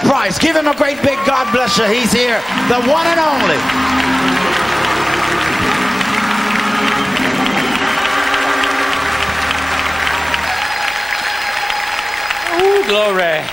Price. Give him a great big God bless you. He's here, the one and only. Ooh, glory.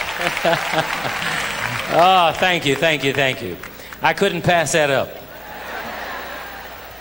oh, thank you, thank you, thank you. I couldn't pass that up.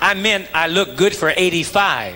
I meant I look good for 85.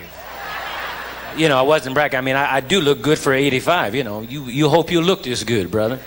You know, I wasn't bragging. I mean, I, I do look good for 85. You know, you, you hope you look this good, brother.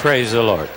Praise the Lord.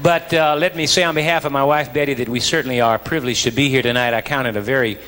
But uh, let me say on behalf of my wife, Betty, that we certainly are privileged to be here tonight. I count it a very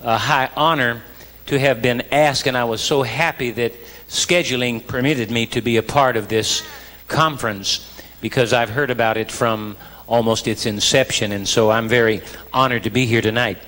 uh, high honor to have been asked, and I was so happy that scheduling permitted me to be a part of this conference because I've heard about it from almost its inception, and so I'm very honored to be here tonight.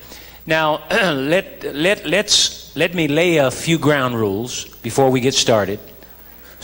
Now, let, let, let's, let me lay a few ground rules before we get started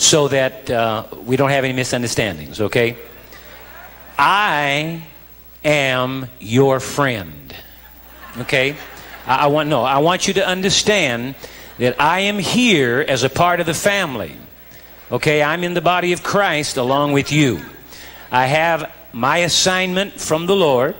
so that uh, we don't have any misunderstandings, okay? I am your friend, okay? I, I want no, I want you to understand that I am here as a part of the family. Okay, I'm in the body of Christ along with you. I have my assignment from the Lord,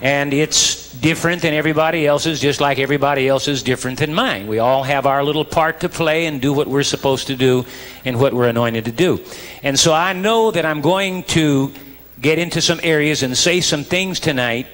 and it's different than everybody else's, just like everybody else is different than mine. We all have our little part to play and do what we're supposed to do and what we're anointed to do. And so I know that I'm going to get into some areas and say some things tonight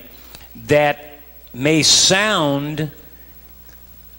that may sound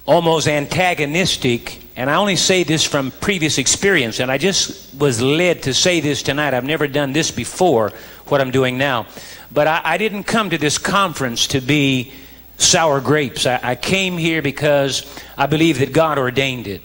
almost antagonistic. And I only say this from previous experience. And I just was led to say this tonight. I've never done this before, what I'm doing now. But I, I didn't come to this conference to be sour grapes. I, I came here because I believe that God ordained it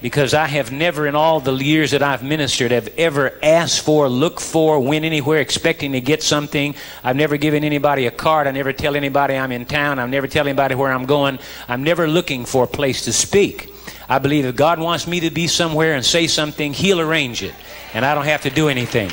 because I have never in all the years that I've ministered have ever asked for, looked for, went anywhere expecting to get something. I've never given anybody a card. I never tell anybody I'm in town. I never tell anybody where I'm going. I'm never looking for a place to speak. I believe if God wants me to be somewhere and say something, He'll arrange it. And I don't have to do anything.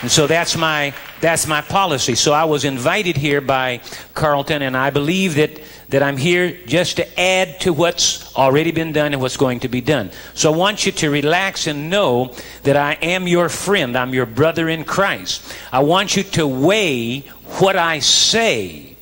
And so that's my that's my policy. So I was invited here by Carlton, and I believe that that I'm here just to add to what's already been done and what's going to be done. So I want you to relax and know that I am your friend. I'm your brother in Christ. I want you to weigh what I say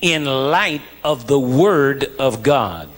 in light of the Word of God.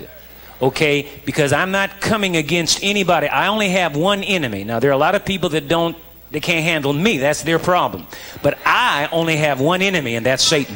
Okay? Because I'm not coming against anybody. I only have one enemy. Now, there are a lot of people that don't, they can't handle me. That's their problem. But I only have one enemy, and that's Satan.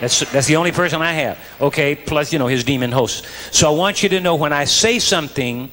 That's, that's the only person I have. Okay, plus, you know, his demon hosts. So I want you to know when I say something,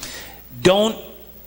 don't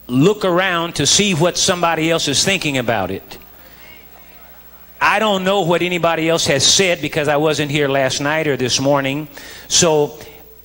look around to see what somebody else is thinking about it. I don't know what anybody else has said because I wasn't here last night or this morning. So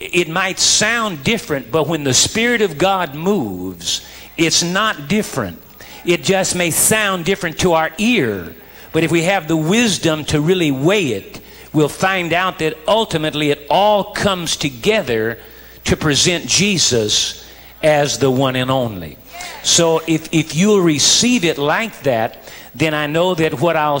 it might sound different, but when the Spirit of God moves, it's not different. It just may sound different to our ear. But if we have the wisdom to really weigh it, we'll find out that ultimately it all comes together to present Jesus as the one and only. So if, if you'll receive it like that, then I know that what I'll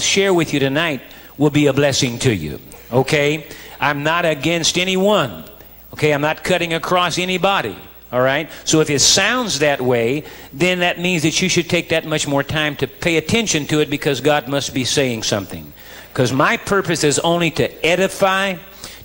share with you tonight will be a blessing to you. Okay? I'm not against anyone. Okay? I'm not cutting across anybody. All right? So if it sounds that way, then that means that you should take that much more time to pay attention to it because God must be saying something. Because my purpose is only to edify,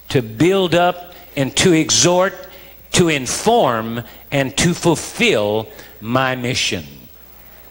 to build up, and to exhort, to inform, and to fulfill my mission.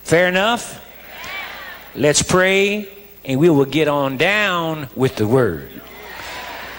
Fair enough? Let's pray, and we will get on down with the word.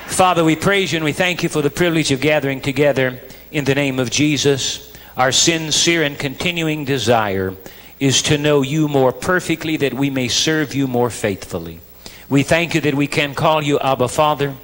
Father, we praise you and we thank you for the privilege of gathering together in the name of Jesus. Our sincere and continuing desire is to know you more perfectly that we may serve you more faithfully. We thank you that we can call you Abba Father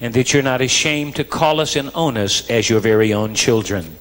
and that you're not ashamed to call us and own us as your very own children.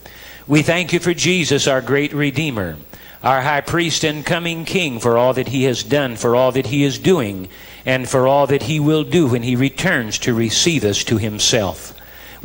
We thank you for Jesus, our great Redeemer, our high priest and coming King, for all that he has done, for all that he is doing, and for all that he will do when he returns to receive us to himself.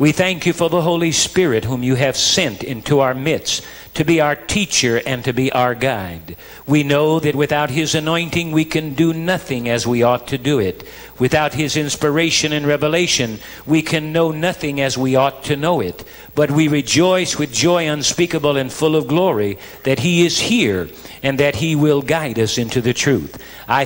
We thank you for the Holy Spirit, whom you have sent into our midst to be our teacher and to be our guide. We know that without His anointing, we can do nothing as we ought to do it. Without His inspiration and revelation, we can know nothing as we ought to know it. But we rejoice with joy unspeakable and full of glory that He is here and that He will guide us into the truth. I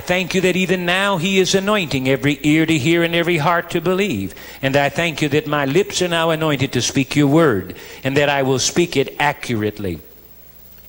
thank you that even now He is anointing every ear to hear and every heart to believe. And I thank you that my lips are now anointed to speak your word and that I will speak it accurately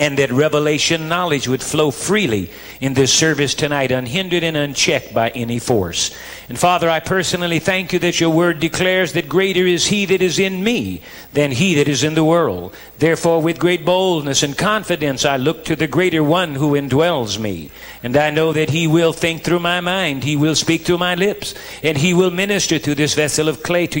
and that revelation knowledge would flow freely in this service tonight, unhindered and unchecked by any force. And Father, I personally thank you that your word declares that greater is he that is in me than he that is in the world. Therefore, with great boldness and confidence, I look to the greater one who indwells me. And I know that he will think through my mind, he will speak through my lips, and he will minister through this vessel of clay to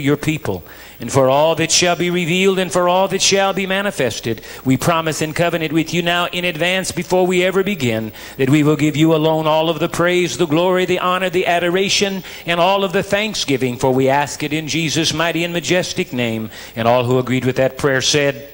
your people. And for all that shall be revealed and for all that shall be manifested, we promise and covenant with you now in advance before we ever begin that we will give you alone all of the praise, the glory, the honor, the adoration, and all of the thanksgiving, for we ask it in Jesus' mighty and majestic name. And all who agreed with that prayer said,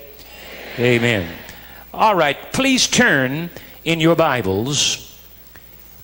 Amen. Amen. All right, please turn in your Bibles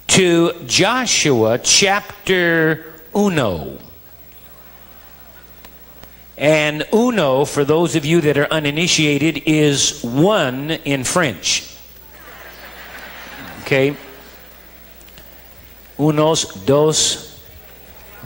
to Joshua chapter uno. And uno, for those of you that are uninitiated, is one in French. Okay? Unos, dos.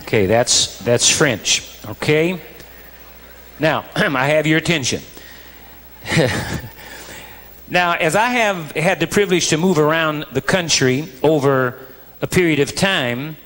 Okay, that's, that's French. Okay? Now, I have your attention. now, as I have had the privilege to move around the country over a period of time,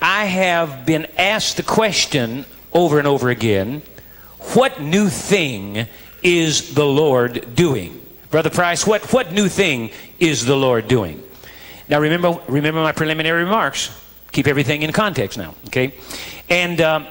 I have been asked the question over and over again what new thing is the Lord doing? Brother Price, what, what new thing is the Lord doing? Now remember, remember my preliminary remarks. Keep everything in context now, okay? And um,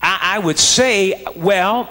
I, I would say, well,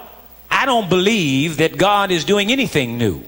I don't believe that God is doing anything new.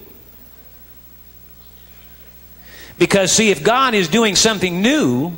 Because, see, if God is doing something new,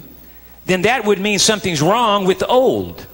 then that would mean something's wrong with the old.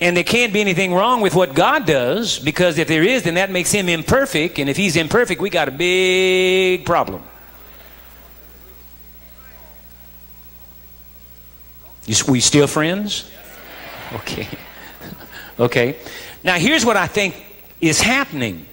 And there can't be anything wrong with what God does because if there is, then that makes him imperfect. And if he's imperfect, we got a big problem. You, we still friends? Okay. okay. Now, here's what I think is happening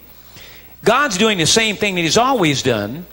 God's doing the same thing that he's always done.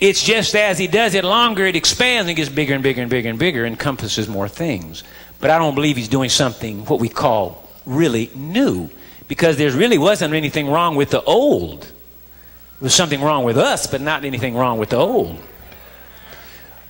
It's just as he does it longer, it expands and gets bigger and bigger and bigger and bigger, encompasses more things. But I don't believe he's doing something, what we call really new, because there really wasn't anything wrong with the old. There was something wrong with us, but not anything wrong with the old.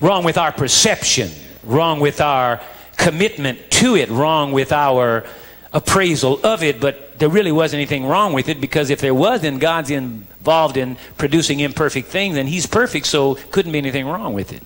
Wrong with our perception, wrong with our commitment to it, wrong with our appraisal of it, but there really wasn't anything wrong with it because if there was, then God's involved in producing imperfect things and He's perfect, so couldn't be anything wrong with it.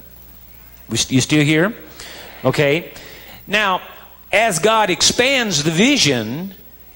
You still here? Okay. Now, as God expands the vision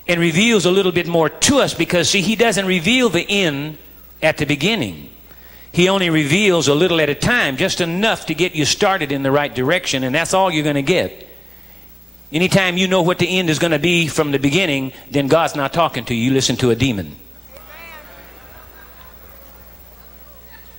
and reveals a little bit more to us, because see, He doesn't reveal the end at the beginning. He only reveals a little at a time, just enough to get you started in the right direction, and that's all you're going to get. Anytime you know what the end is going to be from the beginning, then God's not talking to you. You listen to a demon.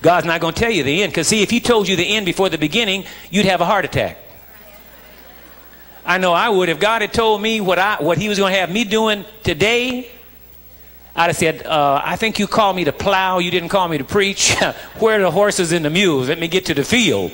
God's not going to tell you the end. Because, see, if He told you the end before the beginning, you'd have a heart attack. I know I would. If God had told me what, I, what He was going to have me doing today, I'd have said, uh, I think you called me to plow. You didn't call me to preach. Where are the horses and the mules? Let me get to the field.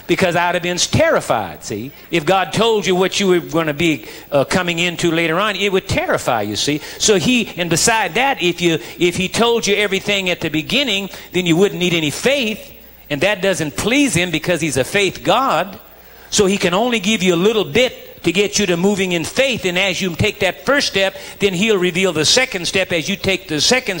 Because I'd have been terrified, see. If God told you what you were going to be uh, coming into later on, it would terrify you, see. So he, and beside that, if, you, if he told you everything at the beginning, then you wouldn't need any faith. And that doesn't please him because he's a faith God. So he can only give you a little bit to get you to moving in faith. And as you take that first step, then he'll reveal the second step. As you take the second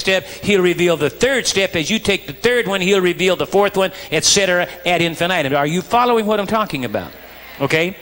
step, he'll reveal the third step. As you take the third one, he'll reveal the fourth one, etc. ad infinitum. Are you following what I'm talking about? Okay?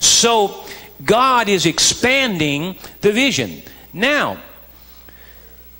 So God is expanding the vision. Now,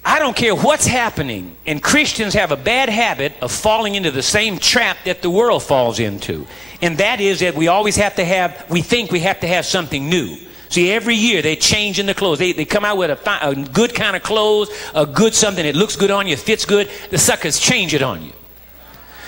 I don't care what's happening, and Christians have a bad habit of falling into the same trap that the world falls into. And that is that we always have to have, we think we have to have something new. See, every year they change in the clothes. They, they come out with a, a good kind of clothes, a good something that looks good on you, fits good. The suckers change it on you.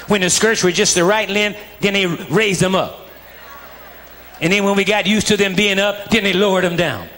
When the skirts were just the right length, then they raised them up. And then when we got used to them being up, then they lowered them down.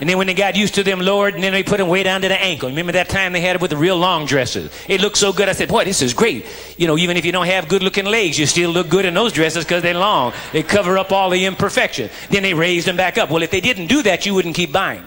And then when they got used to them Lord, and then they put them way down to the ankle. Remember that time they had it with the real long dresses? It looked so good. I said, boy, this is great. You know, even if you don't have good looking legs, you still look good in those dresses because they're long. They cover up all the imperfection. Then they raised them back up. Well, if they didn't do that, you wouldn't keep buying.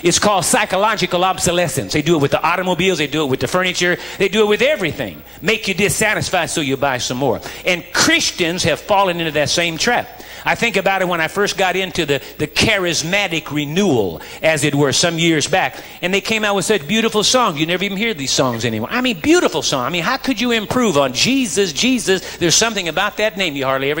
It's called psychological obsolescence. They do it with the automobiles, they do it with the furniture, they do it with everything. Make you dissatisfied so you buy some more. And Christians have fallen into that same trap. I think about it when I first got into the, the charismatic renewal, as it were, some years back. And they came out with such beautiful songs. You never even hear these songs anymore. I mean, beautiful song. I mean, how could you improve on Jesus, Jesus? There's something about that name. You hardly ever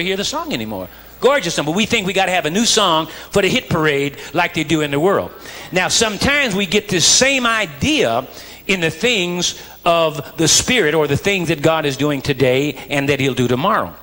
hear the song anymore. Gorgeous song, but we think we got to have a new song for the hit parade like they do in the world. Now, sometimes we get this same idea in the things of the Spirit or the things that God is doing today and that He'll do tomorrow.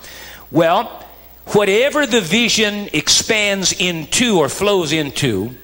Well, whatever the vision expands into or flows into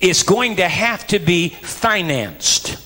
is going to have to be financed.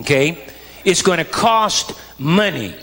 Okay? It's going to cost money.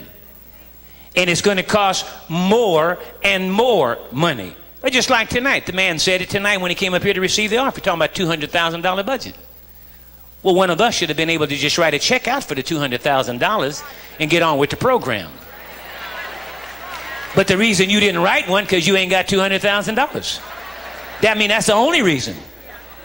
And it's going to cost more and more money. Just like tonight, the man said it tonight when he came up here to receive the offer, talking about $200,000 budget. Well, one of us should have been able to just write a check out for the $200,000 and get on with the program. But the reason you didn't write one because you ain't got $200,000. That mean that's the only reason.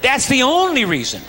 That's the only reason.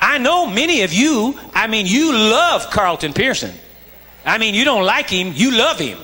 I know many of you, I mean, you love Carlton Pearson. I mean, you don't like him, you love him.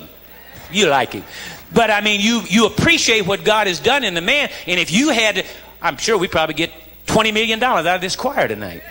You like him. But I mean, you, you appreciate what God has done in the man. And if you had, I'm sure we probably get $20 million out of this choir tonight.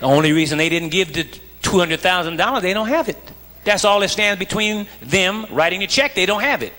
The only reason they didn't give the $200,000, they don't have it. That's all that stands between them writing a check. They don't have it.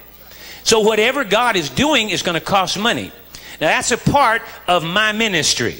So whatever God is doing is going to cost money. Now that's a part of my ministry.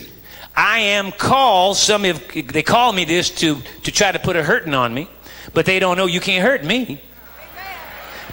I am called, some of, they call me this to, to try to put a hurting on me, but they don't know you can't hurt me.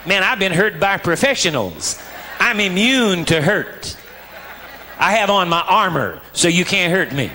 Man, I've been hurt by professionals. I'm immune to hurt. I have on my armor, so you can't hurt me.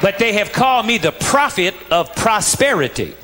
But they have called me the prophet of prosperity.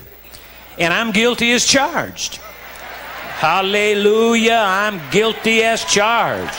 And I'm guilty as charged. Hallelujah, I'm guilty as charged.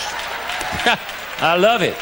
I love it.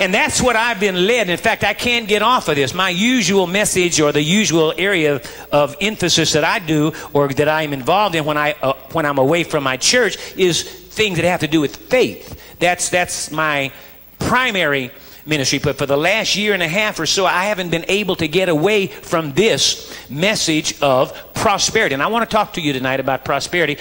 And that's what I've been led. In fact, I can't get off of this. My usual message or the usual area of, emphasis that I do or that I'm involved in when, I, uh, when I'm away from my church is things that have to do with faith. That's, that's my primary ministry. But for the last year and a half or so, I haven't been able to get away from this message of prosperity. And I want to talk to you tonight about prosperity.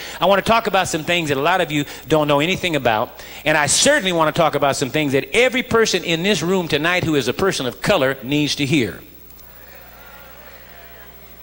I want to talk about some things that a lot of you don't know anything about. And I certainly want to talk about some things that every person in this room tonight who is a person of color needs to hear.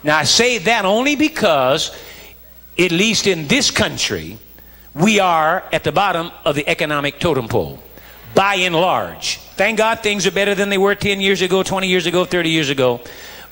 Now, I say that only because, at least in this country, we are at the bottom of the economic totem pole by and large. Thank God things are better than they were 10 years ago, 20 years ago, 30 years ago.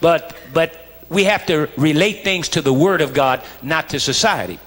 But, but we have to relate things to the Word of God, not to society.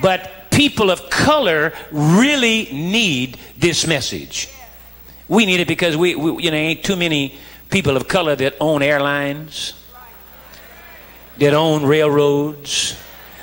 But people of color really need this message. We need it because we, we you know, ain't too many people of color that own airlines, that own railroads,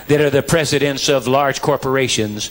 that are the presidents of large corporations.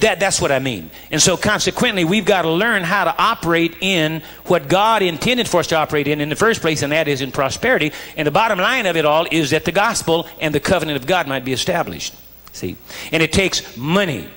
That, that's what I mean. And so consequently, we've got to learn how to operate in what God intended for us to operate in in the first place, and that is in prosperity. And the bottom line of it all is that the gospel and the covenant of God might be established. See? And it takes money.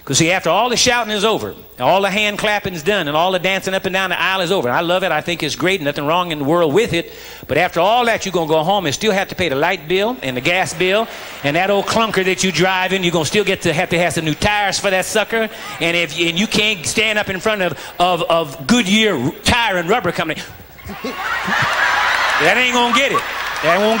Because see, after all the shouting is over, all the hand clapping is done, and all the dancing up and down the aisle is over. I love it. I think it's great. Nothing wrong in the world with it. But after all that, you're going to go home and still have to pay the light bill and the gas bill. And that old clunker that you drive in, you're going to still get to have to have some new tires for that sucker. And if and you can't stand up in front of, of, of Goodyear Tire and Rubber Company, that ain't going to get it. That won't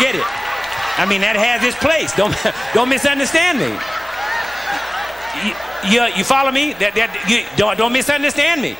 get it. I mean, that has its place. Don't, don't misunderstand me. You, you, follow me? That, that, you, don't, don't misunderstand me.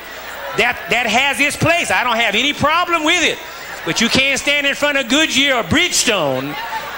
That, that has its place. I don't have any problem with it. But you can't stand in front of Goodyear or Bridgestone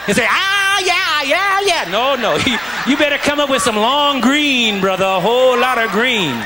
and say, ah, yeah, yeah, yeah. No, no. You, you better come up with some long green, brother. A whole lot of green.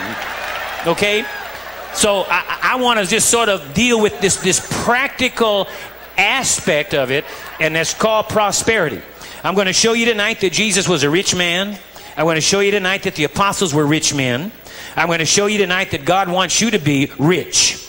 Okay? So I, I want to just sort of deal with this, this practical aspect of it, and that's called prosperity. I'm going to show you tonight that Jesus was a rich man. I'm going to show you tonight that the apostles were rich men. I'm going to show you tonight that God wants you to be rich.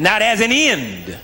Not as an end,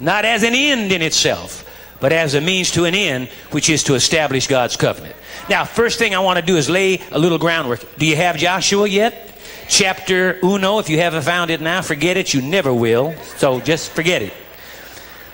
not as an end in itself, but as a means to an end, which is to establish God's covenant. Now, first thing I want to do is lay a little groundwork. Do you have Joshua yet? Chapter uno. If you haven't found it now, forget it. You never will. So just forget it.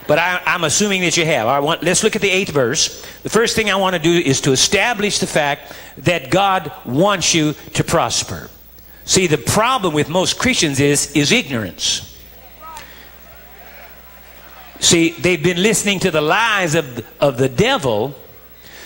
But I, am assuming that you have. I want, let's look at the eighth verse. The first thing I want to do is to establish the fact that God wants you to prosper. See, the problem with most Christians is, is ignorance. See, they've been listening to the lies of, of the devil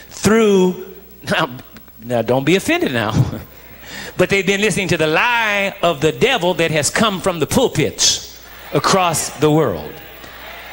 through, now, now don't be offended now, but they've been listening to the lie of the devil that has come from the pulpits across the world.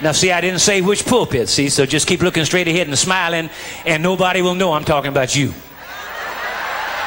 Now, see, I didn't say which pulpit, see, so just keep looking straight ahead and smiling, and nobody will know I'm talking about you.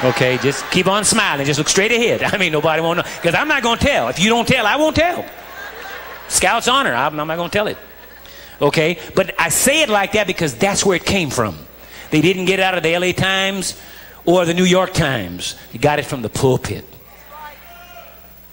Okay, just keep on smiling. Just look straight ahead. I mean, nobody won't know. Because I'm not going to tell. If you don't tell, I won't tell. Scout's honor. I'm, I'm not going to tell it. Okay? But I say it like that because that's where it came from. They didn't get it out of the LA Times or the New York Times. They got it from the pulpit.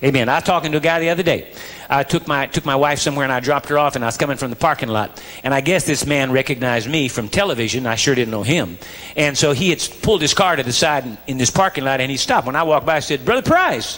Amen. I was talking to a guy the other day. I took my took my wife somewhere and I dropped her off and I was coming from the parking lot. And I guess this man recognized me from television. I sure didn't know him. And so he had pulled his car to the side in, in this parking lot and he stopped. When I walked by, I said, Brother Price.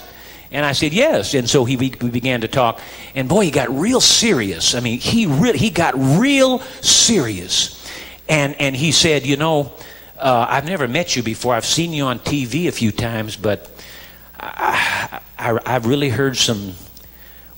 And I said, yes. And so he, we, began to talk. And boy, he got real serious. I mean, he, really, he got real serious. And, and he said, you know, uh, I've never met you before. I've seen you on TV a few times, but I, I, I've really heard some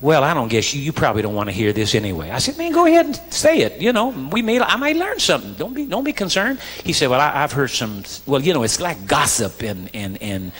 well, I don't guess you, you probably don't want to hear this anyway. I said, man, go ahead and say it. You know, we may, I might learn something. Don't be, don't be concerned. He said, well, I, have heard some, well, you know, it's like gossip and, and, and,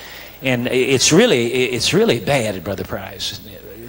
and it's really, it's really bad, Brother Price.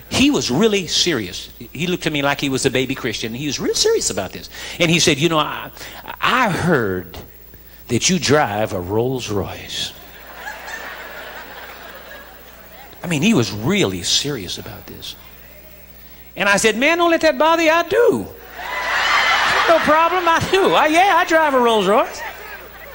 He was really serious. He looked at me like he was a baby Christian. He was real serious about this. And he said, You know, I, I heard that you drive a Rolls Royce. I mean, he was really serious about this. And I said, Man, don't let that bother you. I do. No problem. I do. I, yeah, I drive a Rolls Royce.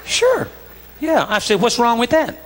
Sure. Yeah. I said, What's wrong with that?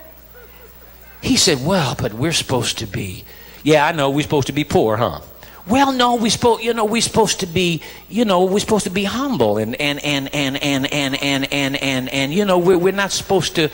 He said, Well, but we're supposed to be, yeah, I know we're supposed to be poor, huh? Well, no, we supposed, you know, we're supposed to be, you know, we're supposed to be humble and and and and and and and and and, and you know, we're we're not supposed to.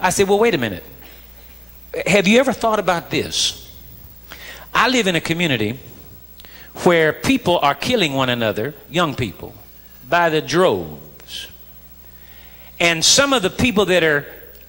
I said, well, wait a minute. Have you ever thought about this? I live in a community where people are killing one another, young people, by the droves. And some of the people that are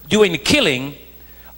doing the killing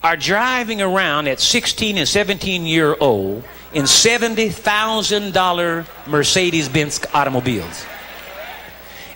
are driving around at 16 and 17 year old in $70,000 Mercedes Benz automobiles.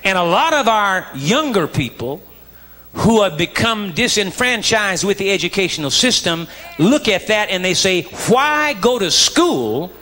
And a lot of our younger people who have become disenfranchised with the educational system look at that and they say, why go to school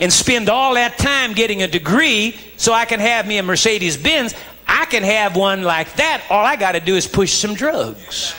and spend all that time getting a degree so I can have me a Mercedes Benz? I can have one like that. All I got to do is push some drugs.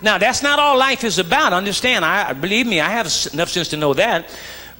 Now, that's not all life is about. Understand, I believe me, I have enough sense to know that.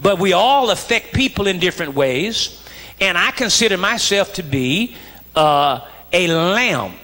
But we all affect people in different ways. And I consider myself to be uh, a lamp.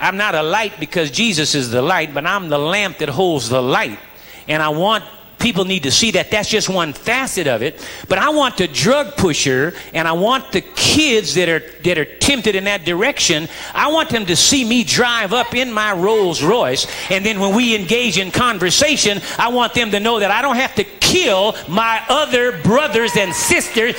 I'm not a light because Jesus is the light, but I'm the lamp that holds the light. And I want people need to see that. That's just one facet of it. But i want the drug pusher and i want the kids that are that are tempted in that direction. I want them to see me drive up in my rolls royce. And then when we engage in conversation i want them to know that i don't have to kill my other brothers and sisters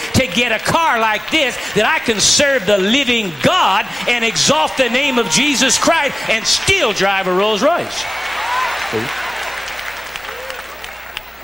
to get a car like this that i can serve the living god and exalt the name of jesus christ and still drive a rolls royce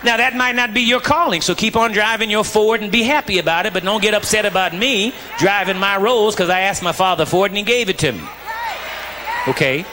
now, that might not be your calling, so keep on driving your Ford and be happy about it, but don't get upset about me driving my Rolls because I asked my father for it and he gave it to me. Okay?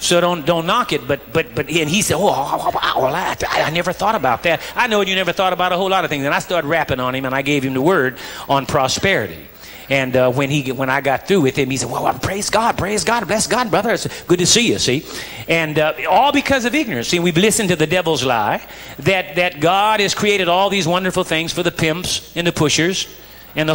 So don't don't knock it, but but but and he said, oh, oh, oh, oh I, I never thought about that. I know you never thought about a whole lot of things, and I started rapping on him, and I gave him the word on prosperity. And uh, when he when I got through with him, he said, "Well, praise God, praise God, bless God, brother. It's good to see you." See, and uh, all because of ignorance. See, we've listened to the devil's lie that that God has created all these wonderful things for the pimps and the pushers and the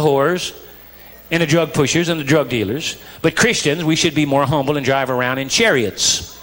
whores and the drug pushers and the drug dealers. But Christians, we should be more humble and drive around in chariots.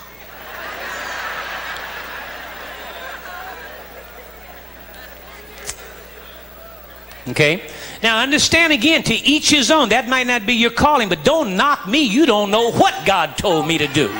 Okay? Now understand again, to each his own. That might not be your calling, but don't knock me. You don't know what God told me to do.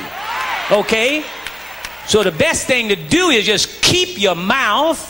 Okay? So the best thing to do is just keep your mouth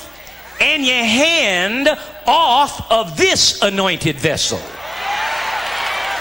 and your hand off of this anointed vessel.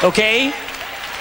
Okay?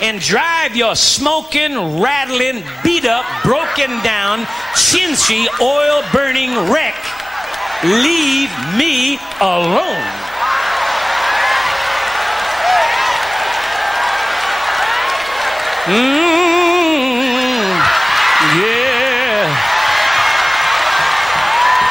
And drive your smoking, rattling, beat up, broken down, chintzy, oil burning wreck. Leave me alone. Mm, yeah.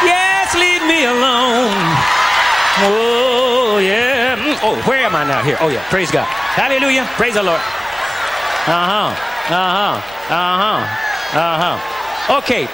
Yes, leave me alone. Oh, yeah. Mm, oh, where am I now? Here. Oh, yeah. Praise God. Hallelujah. Praise the Lord. Uh huh. Uh huh. Uh huh. Uh huh. Okay.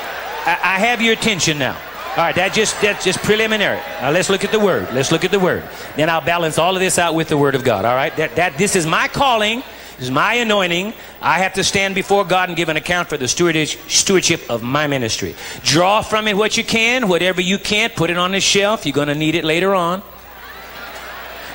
I, I have your attention now. All right, that just that's just preliminary. Now let's look at the word. Let's look at the word. Then I'll balance all of this out with the word of God. All right, that that this is my calling. Is my anointing. I have to stand before God and give an account for the stewardship of my ministry. Draw from it what you can. Whatever you can't, put it on the shelf. You're going to need it later on.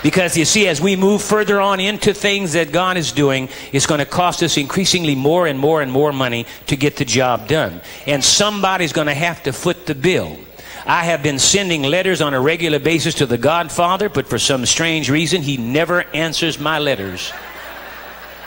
Because you see, as we move further on into things that God is doing, it's going to cost us increasingly more and more and more money to get the job done. And somebody's going to have to foot the bill. I have been sending letters on a regular basis to the Godfather, but for some strange reason, he never answers my letters.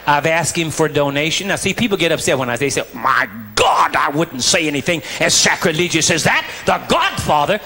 I've asked him for donation. Now, see, people get upset when I say, My God, I wouldn't say anything as sacrilegious as that. The Godfather?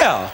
Yeah.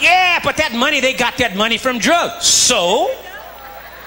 Yeah, but that money, they got that money from drugs. So,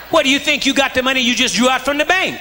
what do you think you got the money you just drew out from the bank?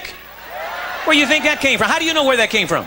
Where do you think that came from? How do you know where that came from?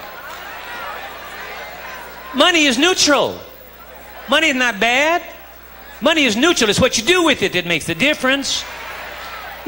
Money is neutral. Money is not bad. Money is neutral. It's what you do with it that makes the difference.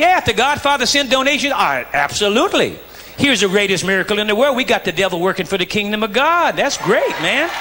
Yeah, if the Godfather sent donations, right, absolutely. Here's the greatest miracle in the world. We got the devil working for the kingdom of God. That's great, man.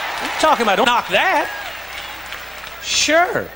Talking about, don't knock that. Sure.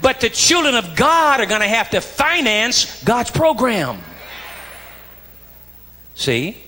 But the children of God are going to have to finance God's program. See?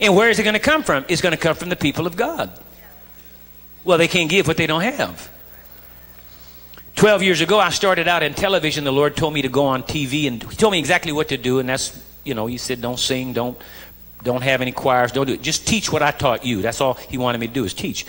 And where is it going to come from? It's going to come from the people of God. Well, they can't give what they don't have. 12 years ago, I started out in television. The Lord told me to go on TV, and He told me exactly what to do. And that's, you know, He said, don't sing, don't, don't have any choirs, don't do it. Just teach what I taught you. That's all He wanted me to do is teach.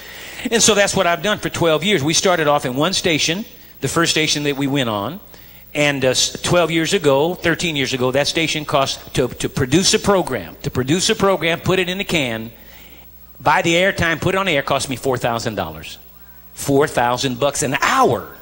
And so that's what I've done for 12 years. We started off in one station, the first station that we went on. And uh, 12 years ago, 13 years ago, that station cost to, to produce a program, to produce a program, put it in the can, buy the airtime, put it on air, cost me $4,000. 4000 bucks an hour.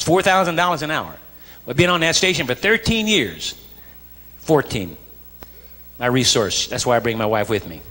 It's $4,000 an hour. I've been on that station for 13 years. 14. My resource. That's why I bring my wife with me.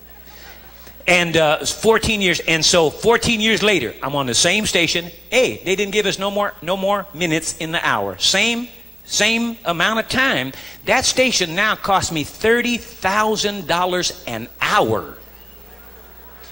And uh, 14 years. And so 14 years later, I'm on the same station. Hey, they didn't give us no more, no more minutes in the hour. Same, same amount of time. That station now costs me $30,000 an hour.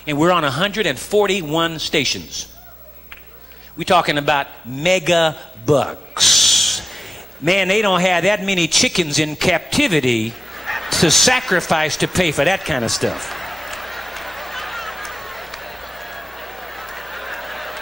And we're on 141 stations. We're talking about mega bucks. Man, they don't have that many chickens in captivity to sacrifice to pay for that kind of stuff.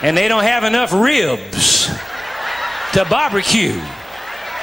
And they don't have enough ribs to barbecue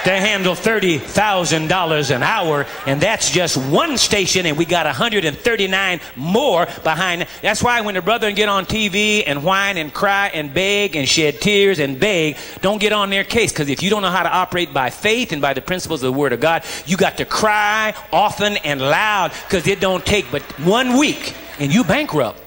to handle $30,000 an hour, and that's just one station, and we got 139 more behind. That's why when the brethren get on TV and whine and cry and beg and shed tears and beg, don't get on their case, because if you don't know how to operate by faith and by the principles of the Word of God, you got to cry often and loud, because it don't take but one week, and you bankrupt.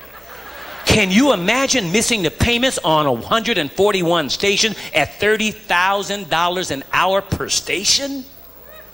Can you imagine missing the payments on 141 stations at $30,000 an hour per station?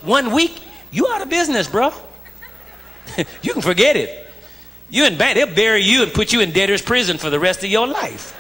One week, you out of business, bro. you can forget it. You in bad, they'll bury you and put you in debtor's prison for the rest of your life.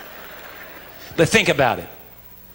But think about it.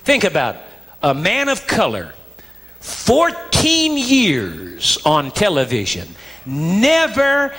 Think about it. A man of color 14 years on television, never,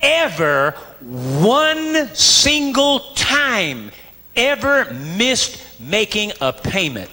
ever, one single time, ever missed making a payment.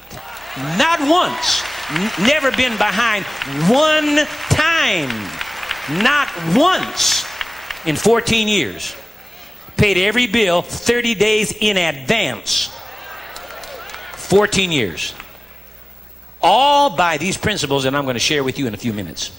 Not once. Never been behind one time. Not once in 14 years. Paid every bill 30 days in advance. 14 years. All by these principles that I'm going to share with you in a few minutes.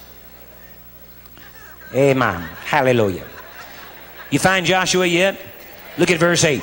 Amen. Hallelujah. You find Joshua yet? Look at verse 8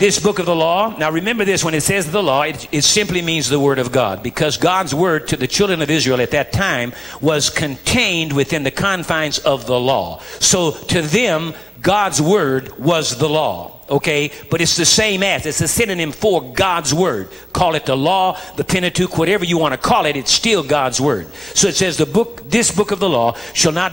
this book of the law. Now remember this when it says the law, it, it, simply means the word of God because God's word to the children of Israel at that time was contained within the confines of the law. So to them, God's word was the law. Okay, but it's the same as it's a synonym for God's word. Call it the law, the Pentateuch, whatever you want to call it, it's still God's word. So it says the book, this book of the law shall not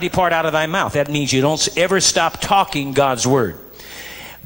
depart out of thy mouth. That means you don't ever stop talking God's word.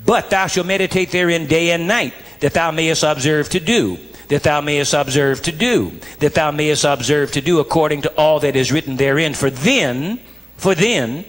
But thou shalt meditate therein day and night, that thou mayest observe to do, that thou mayest observe to do, that thou mayest observe to do according to all that is written therein. For then, for then,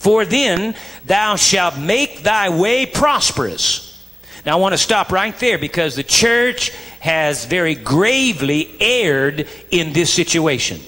for then thou shalt make thy way prosperous. Now I want to stop right there because the church has very gravely erred in this situation.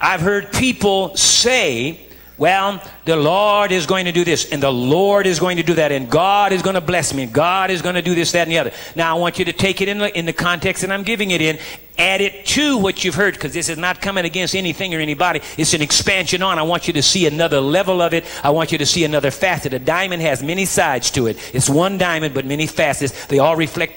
I've heard people say well, the Lord is going to do this, and the Lord is going to do that, and God is going to bless me, and God is going to do this, that, and the other. Now, I want you to take it in the, in the context that I'm giving it in, add it to what you've heard, because this is not coming against anything or anybody. It's an expansion on. I want you to see another level of it. I want you to see another facet. A diamond has many sides to it. It's one diamond, but many facets. They all reflect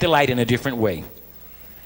the light in a different way.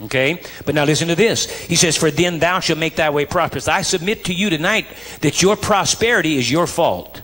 Okay? But now listen to this. He says, For then thou shalt make thy way prosperous. I submit to you tonight that your prosperity is your fault.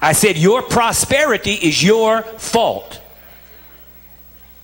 I said, Your prosperity is your fault.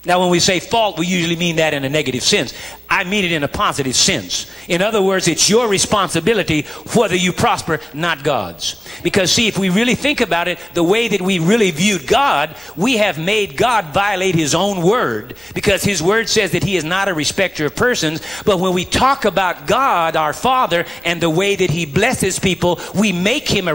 Now, when we say fault, we usually mean that in a negative sense. I mean it in a positive sense. In other words, it's your responsibility whether you prosper, not God's. Because, see, if we really think about it, the way that we really viewed God, we have made God violate His own word because His word says that He is not a respecter of persons. But when we talk about God, our Father, and the way that He blesses people, we make Him a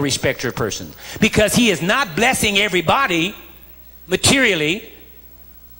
respecter of persons because He is not blessing everybody materially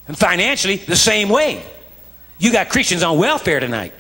and financially, the same way. You got Christians on welfare tonight.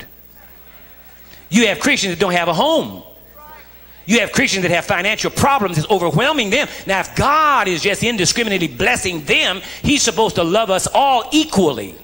You have Christians that don't have a home. You have Christians that have financial problems that's overwhelming them. Now, if God is just indiscriminately blessing them, He's supposed to love us all equally.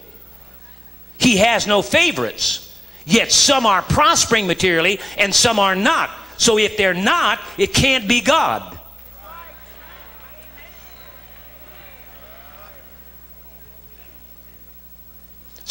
He has no favorites. Yet some are prospering materially and some are not. So if they're not, it can't be God.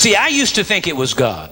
See, I used to think it was God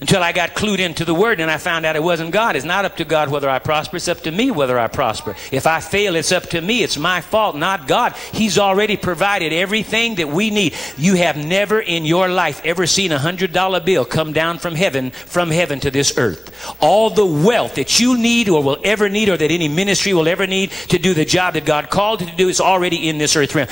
until I got clued into the word and I found out it wasn't God. It's not up to God whether I prosper, it's up to me whether I prosper. If I fail, it's up to me. It's my fault, not God. He's already provided everything that we need. You have never in your life ever seen a hundred dollar bill come down from heaven, from heaven to this earth. All the wealth that you need or will ever need or that any ministry will ever need to do the job that God called you to do is already in this earth realm.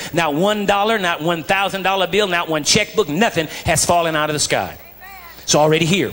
Not one dollar, not one thousand dollar bill, not one checkbook, nothing has fallen out of the sky. It's already here.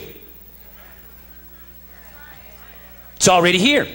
It's already here.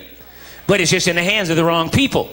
But it's just in the hands of the wrong people.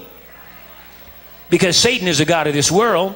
Because Satan is the God of this world,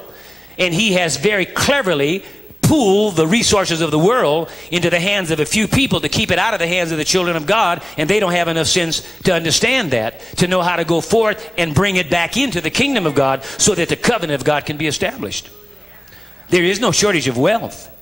and he has very cleverly pooled the resources of the world into the hands of a few people to keep it out of the hands of the children of God, and they don't have enough sense to understand that, to know how to go forth and bring it back into the kingdom of God so that the covenant of God can be established. There is no shortage of wealth.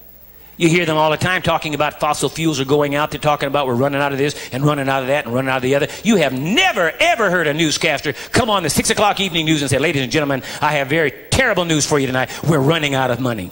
You hear them all the time talking about fossil fuels are going out. They're talking about we're running out of this and running out of that and running out of the other. You have never, ever heard a newscaster come on the 6 o'clock evening news and say, ladies and gentlemen, I have very terrible news for you tonight. We're running out of money.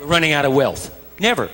We're running out of wealth. Never.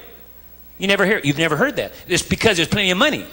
You never hear, you've never heard that. It's because there's plenty of money.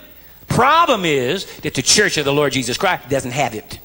Problem is that the church of the Lord Jesus Christ doesn't have it.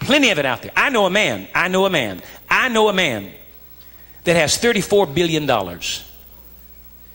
Plenty of it out there. I know a man. I know a man. I know a man that has $34 billion.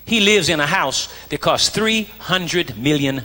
He lives in a house that costs $300 million.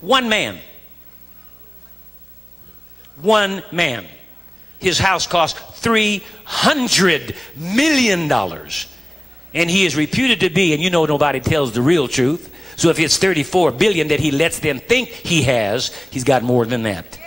One man. One man. His house cost $300 million. And he is reputed to be, and you know nobody tells the real truth. So if it's 34 billion that he lets them think he has, he's got more than that.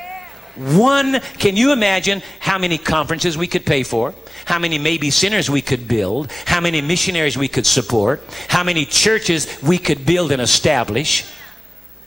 One, can you imagine how many conferences we could pay for? How many maybe sinners we could build? How many missionaries we could support? How many churches we could build and establish?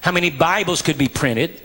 How many Bibles could be printed?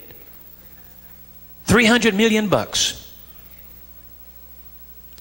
300 million bucks.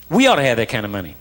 We ought to have that kind of money.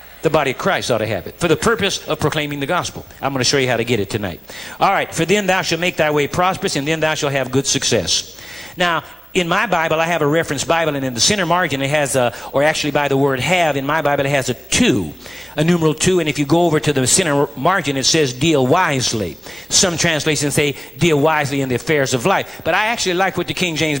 The body of Christ ought to have it for the purpose of proclaiming the gospel. I'm going to show you how to get it tonight. All right, for then thou shalt make thy way prosperous, and then thou shalt have good success. Now, in my Bible, I have a reference Bible, and in the center margin, it has a, or actually by the word have, in my Bible, it has a two a numeral 2, and if you go over to the center margin, it says deal wisely. Some translations say deal wisely in the affairs of life. But I actually like what the King James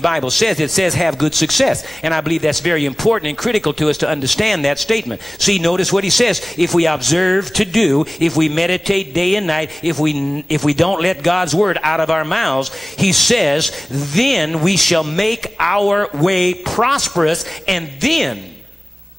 Bible says. It says have good success. And I believe that's very important and critical to us to understand that statement. See, notice what he says. If we observe to do, if we meditate day and night, if we, if we don't let God's word out of our mouths, he says, then we shall make our way prosperous, and then,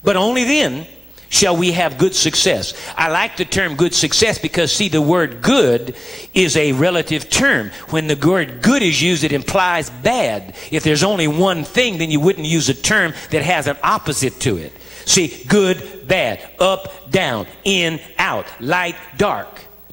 but only then, shall we have good success. I like the term good success because, see, the word good is a relative term. When the word good is used, it implies bad. If there's only one thing, then you wouldn't use a term that has an opposite to it. See, good, bad, up, down, in, out, light, dark,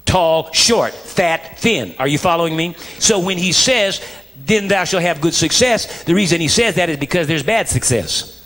tall, short, fat, thin. Are you following me? So when he says, then thou shalt have good success, the reason he says that is because there's bad success.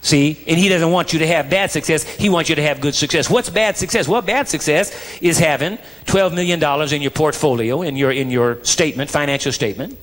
See, and he doesn't want you to have bad success. He wants you to have good success. What's bad success? Well, bad success is having $12 million in your portfolio, in your, in your statement, financial statement,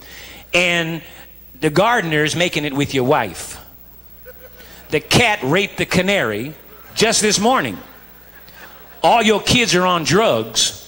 and the gardener's making it with your wife. The cat raped the canary just this morning. All your kids are on drugs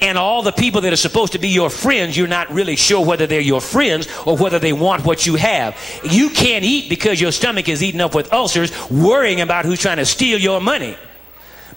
and all the people that are supposed to be your friends, you're not really sure whether they're your friends or whether they want what you have. You can't eat because your stomach is eaten up with ulcers, worrying about who's trying to steal your money.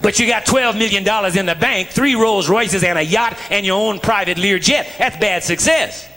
But you got $12 million in the bank, three Rolls Royces, and a yacht, and your own private Lear jet. That's bad success.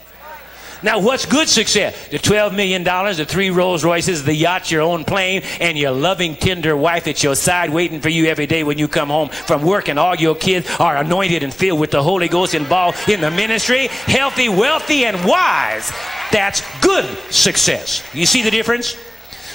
Now, what's good success? The $12 million, the three Rolls Royces, the yacht, your own plane, and your loving, tender wife at your side waiting for you every day when you come home from work, and all your kids are anointed and filled with the Holy Ghost involved in the ministry, healthy, wealthy, and wise. That's good success. You see the difference?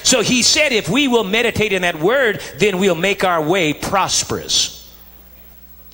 So he said, if we will meditate in that word, then we'll make our way prosperous.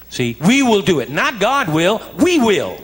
See, we will do it. Not God will, we will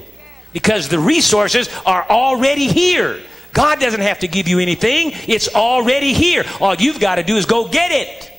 because the resources are already here. God doesn't have to give you anything, it's already here. All you've got to do is go get it.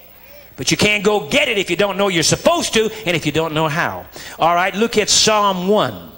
But you can't go get it if you don't know you're supposed to and if you don't know how. All right, look at Psalm 1.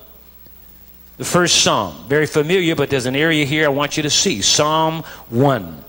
The first psalm. Very familiar, but there's an area here I want you to see. Psalm 1.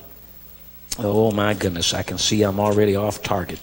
Oh my goodness, I can see I'm already off target.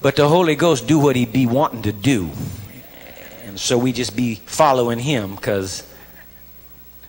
But the Holy Ghost do what he be wanting to do. So we just be following him because.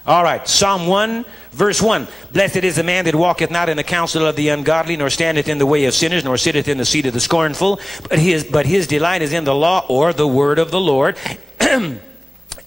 All right, Psalm 1, verse 1. Blessed is the man that walketh not in the counsel of the ungodly, nor standeth in the way of sinners, nor sitteth in the seat of the scornful. But his, but his delight is in the law or the word of the Lord. and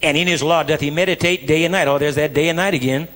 in his law doth he meditate day and night. Oh, there's that day and night again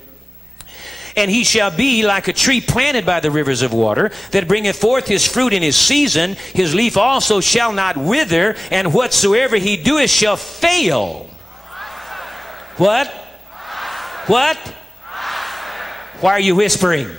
and he shall be like a tree planted by the rivers of water, that bringeth forth his fruit in his season. His leaf also shall not wither, and whatsoever he doeth shall fail. What? What? Why are you whispering?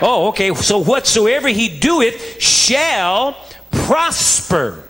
Oh, okay. So whatsoever he doeth shall prosper.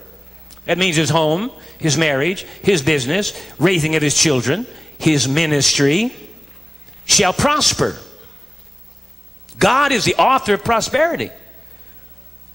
That means his home, his marriage, his business, raising of his children, his ministry, shall prosper. God is the author of prosperity.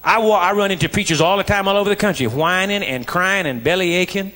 I, I run into preachers all the time all over the country, whining and crying and belly aching.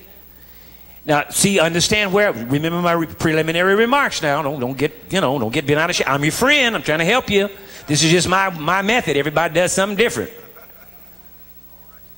Now, see, understand where. Remember my preliminary remarks. Now, don't, don't get you know, don't get bent out of shape. I'm your friend. I'm trying to help you. This is just my my method. Everybody does something different.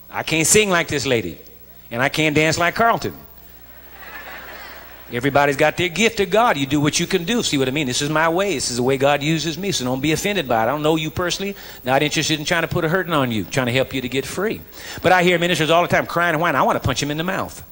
I can't sing like this lady, and I can't dance like Carlton. Everybody's got their gift of God. You do what you can do. See what I mean? This is my way. This is the way God uses me. So don't be offended by it. I don't know you personally. Not interested in trying to put a hurting on you. Trying to help you to get free. But I hear ministers all the time crying and whining. I want to punch him in the mouth.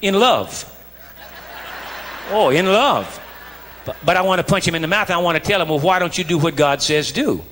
In love. Oh, in love. But, but I want to punch him in the mouth. I want to tell him, well, why don't you do what God says do?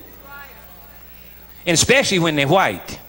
And especially when they're white.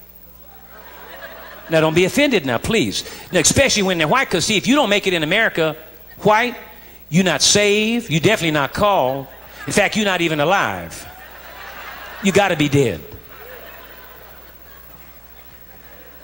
Now, don't be offended now, please. Now, especially when they're white, because see, if you don't make it in America white, you're not saved. You're definitely not called. In fact, you're not even alive. You got to be dead.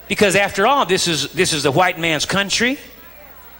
Because after all, this is, this is the white man's country,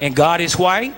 and God is white.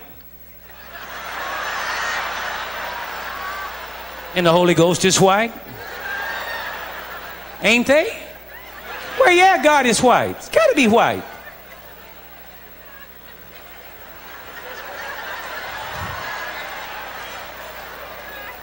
And the Holy Ghost is white. Ain't they? Well, yeah, God is white. It's got to be white.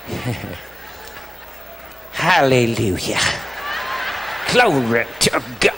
Hallelujah. Glory to God.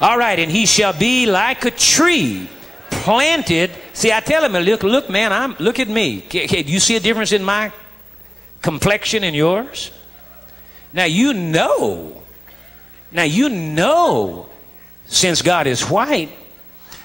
All right, and he shall be like a tree planted. See, I tell him, look, look, man, I'm look at me. Do you see a difference in my complexion and yours? Now you know. Now you know since God is white,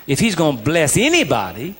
if he's going to bless anybody,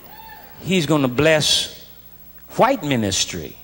he's going to bless white ministry.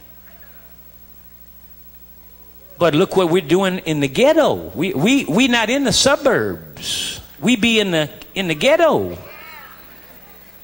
But look what we're doing in the ghetto. We we we not in the suburbs. We be in the in the ghetto.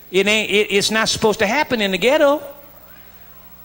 It ain't it, it's not supposed to happen in the ghetto.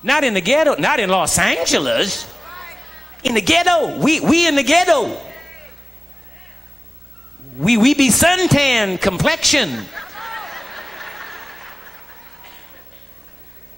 Not in the ghetto, not in Los Angeles. In the ghetto. We we in the ghetto. We we be suntan complexion.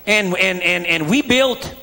And and and and we built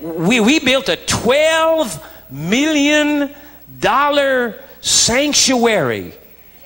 we, we built a 12 million dollar sanctuary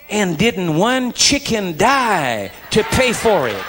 and didn't one chicken die to pay for it.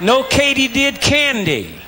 No Katie did candy.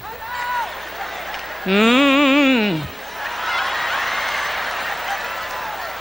Mm.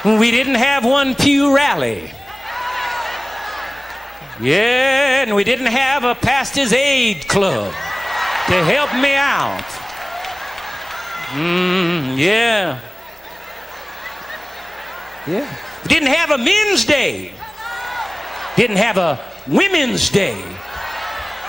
We didn't have one pew rally. Yeah, and we didn't have a pastor's aid club to help me out. Mm, yeah. Yeah. We didn't have a men's day. Didn't have a women's day.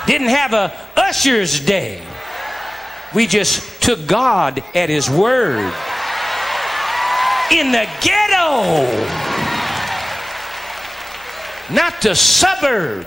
Didn't have a usher's day. We just took God at his word. In the ghetto not the suburbs.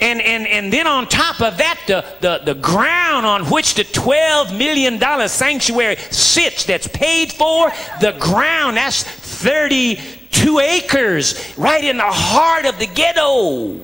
And, and, and then on top of that, the, the, the ground on which the $12 million sanctuary sits that's paid for, the ground, that's 32 acres right in the heart of the ghetto.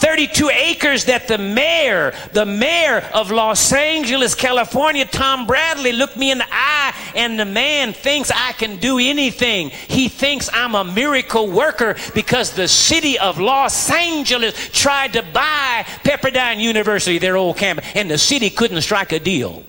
32 acres that the mayor, the mayor of Los Angeles, California, Tom Bradley, looked me in the eye, and the man thinks I can do anything. He thinks I'm a miracle worker because the city of Los Angeles tried to buy Pepperdine University, their old campus, and the city couldn't strike a deal.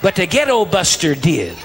But the ghetto buster did.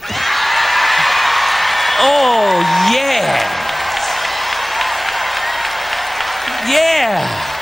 Oh, yeah. Yeah.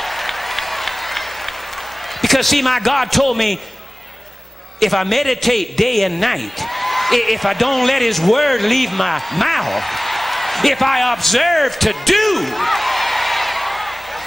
Because, see, my God told me if I meditate day and night, if I don't let His word leave my mouth, if I observe to do,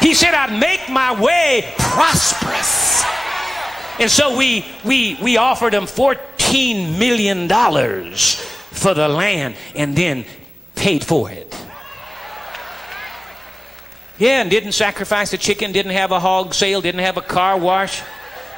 He said I'd make my way prosperous. And so we, we, we offered him $14 million for the land and then paid for it. Yeah, and didn't sacrifice a chicken, didn't have a hog sale, didn't have a car wash,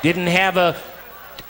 didn't have a,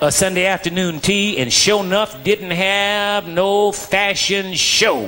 a Sunday afternoon tea, and sure enough, didn't have no fashion show.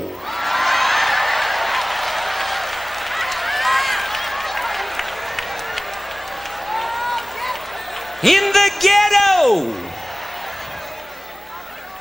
In the ghetto,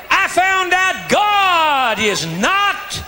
I found out God is not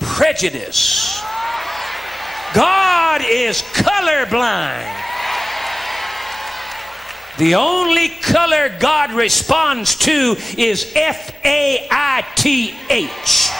prejudice. God is colorblind. The only color God responds to is F A I T H.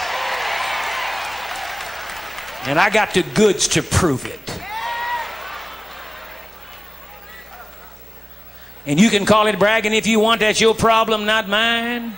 And I got the goods to prove it. And you can call it bragging if you want. That's your problem, not mine.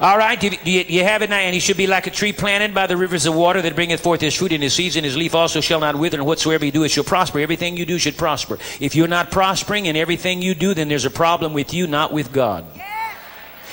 All right, do you, you, have it now? And he should be like a tree planted by the rivers of water that bringeth forth his fruit in his season. His leaf also shall not wither, and whatsoever you do, it shall prosper. Everything you do should prosper. If you're not prospering in everything you do, then there's a problem with you, not with God.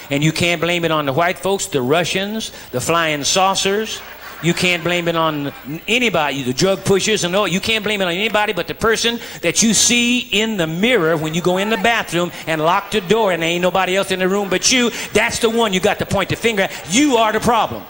And you can't blame it on the white folks, the Russians, the flying saucers, you can't blame it on anybody, the drug pushers and all. You can't blame it on anybody but the person that you see in the mirror when you go in the bathroom and lock the door and there ain't nobody else in the room but you. That's the one you got to point the finger at. You are the problem.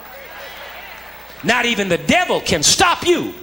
Not even the devil can stop you.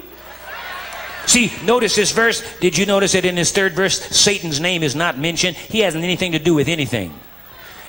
See, notice this verse. Did you notice that in this third verse, Satan's name is not mentioned? He hasn't anything to do with anything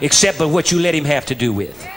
except but what you let him have to do with.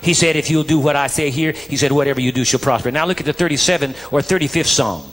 He said, If you'll do what I say here, he said, Whatever you do shall prosper. Now look at the 37th or 35th Psalm.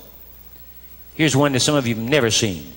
Here's one that some of you have never seen.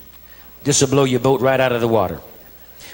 This will blow your boat right out of the water.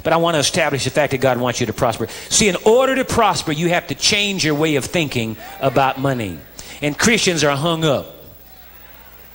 But I want to establish the fact that God wants you to prosper. See, in order to prosper, you have to change your way of thinking about money. And Christians are hung up.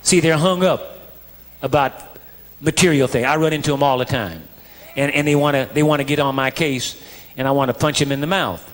See, they're hung up about material things. I run into them all the time. And, and they want to they wanna get on my case, and I want to punch them in the mouth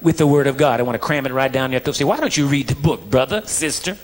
with the Word of God. I want to cram it right down there. They'll say, Why don't you read the book, brother, sister?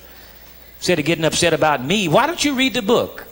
Instead of getting upset about me, why don't you read the book?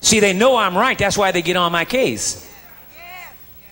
See, they know I'm right. That's why they get on my case.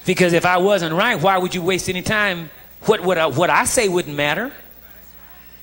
Because if I wasn't right, why would you waste any time? What, what, I, what I say wouldn't matter.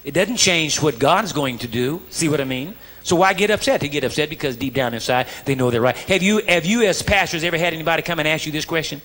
It doesn't change what God's going to do. See what I mean? So why get upset? They get upset because deep down inside they know they're right. Have you, have you as pastors ever had anybody come and ask you this question?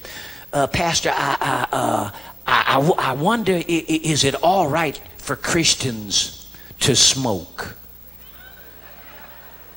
Uh, Pastor, I, I, uh, I, I, wonder, is it all right for Christians to smoke?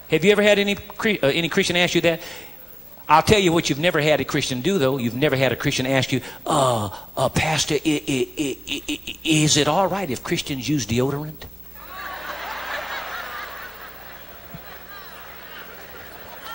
Have you ever had any, uh, any Christian ask you that? I'll tell you what you've never had a Christian do, though. You've never had a Christian ask you, uh, uh, Pastor, is it all right if Christians use deodorant?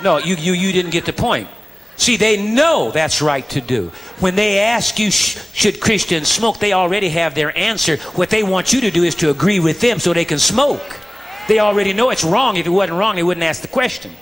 No, you, you, you didn't get the point. See, they know that's right to do. When they ask you, sh should Christians smoke, they already have their answer. What they want you to do is to agree with them so they can smoke. They already know it's wrong. If it wasn't wrong, they wouldn't ask the question.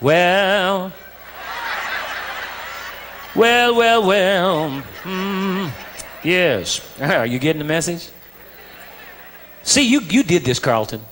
Well, well, well, well. Mm, yes. Are you getting the message? See, you, you did this, Carlton.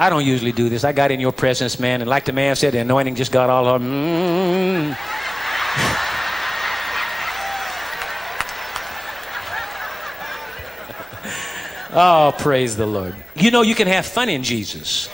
I don't usually do this. I got in your presence, man, and like the man said, the anointing just got all over. Mm. oh, praise the Lord. You know, you can have fun in Jesus.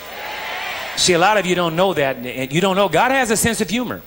See, a lot of you don't know that. And you don't know God has a sense of humor.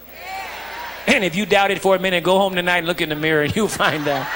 And if you doubt it for a minute, go home tonight and look in the mirror and you'll find out.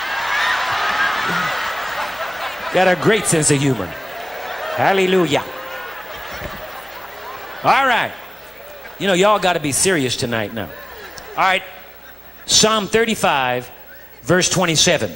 Got a great sense of humor. Hallelujah. All right. You know, y'all got to be serious tonight now. All right. Psalm 35, verse 27.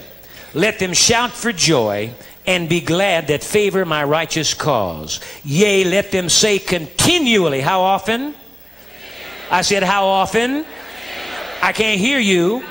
Let them shout for joy and be glad that favor my righteous cause. Yea, let them say continually. How often? I said, How often? I can't hear you.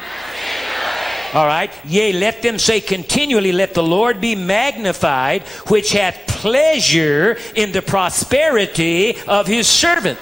All right. Yea, let them say continually, let the Lord be magnified, which hath pleasure in the prosperity of his servant.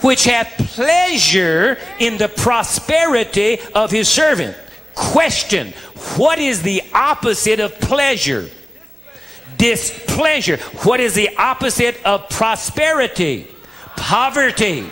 Which hath pleasure in the prosperity of his servant. Question What is the opposite of pleasure? Displeasure. What is the opposite of prosperity? Poverty.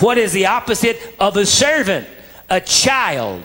What is the opposite of a servant? A child.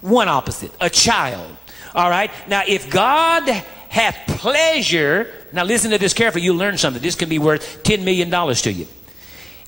One opposite, a child. All right. Now, if God hath pleasure, now listen to this carefully, you'll learn something. This can be worth $10 million to you.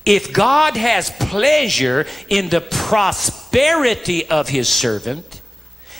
If God has pleasure in the prosperity of his servant,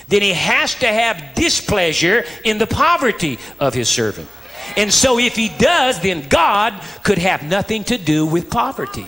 then he has to have displeasure in the poverty of his servant. And so if he does, then God could have nothing to do with poverty.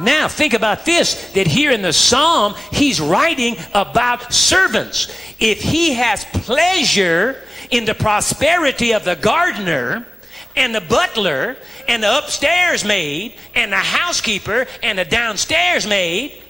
Now, think about this that here in the psalm, he's writing about servants. If he has pleasure in the prosperity of the gardener, and the butler and the upstairs maid and the housekeeper and the downstairs maid,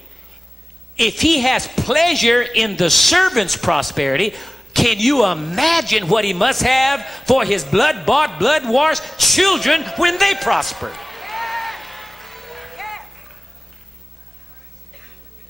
if he has pleasure in the servant's prosperity, can you imagine what he must have for his blood bought, blood washed children when they prosper?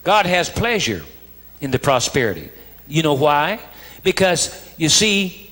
God has pleasure in the prosperity. You know why? Because you see,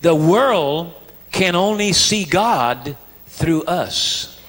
the world can only see God through us.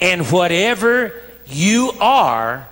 And whatever you are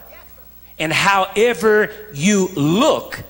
and however you look,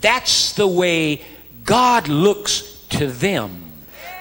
that's the way God looks to them.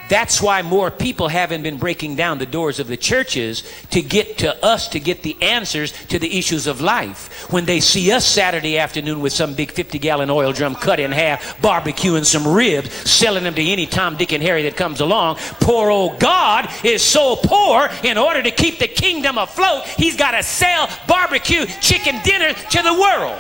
That's why more people haven't been breaking down the doors of the churches to get to us to get the answers to the issues of life. When they see us Saturday afternoon with some big 50 gallon oil drum cut in half, barbecuing some ribs, selling them to any Tom, Dick, and Harry that comes along, poor old God is so poor in order to keep the kingdom afloat, he's got to sell barbecue chicken dinner to the world.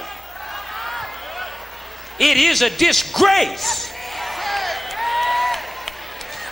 It is a disgrace.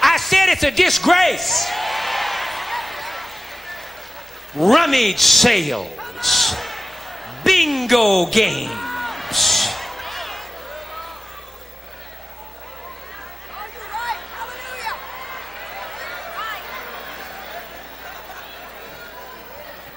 I said it's a disgrace. Rummage sales, bingo games.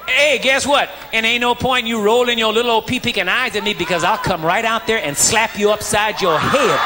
Hey, guess what? And ain't no point you rolling your little old pea peeking eyes at me because I'll come right out there and slap you upside your head.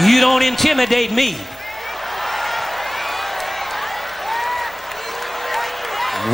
You don't intimidate me.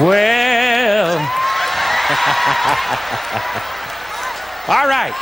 Well, all right.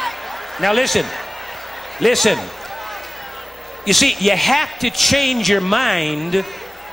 Now listen, listen. You see, you have to change your mind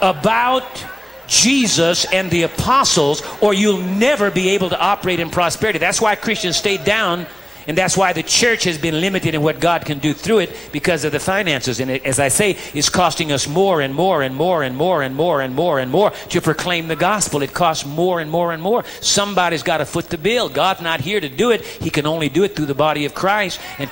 about Jesus and the apostles, or you'll never be able to operate in prosperity. That's why Christians stay down and that's why the church has been limited in what God can do through it because of the finances. And it, as I say, it's costing us more and more and more and more and more and more and more to proclaim the gospel. It costs more and more and more. Somebody's got to foot the bill. God's not here to do it. He can only do it through the body of Christ and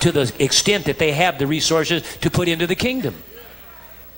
to the extent that they have the resources to put into the kingdom.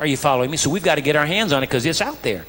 Are you following me? So we've got to get our hands on it because it's out there.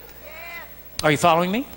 Are you following me?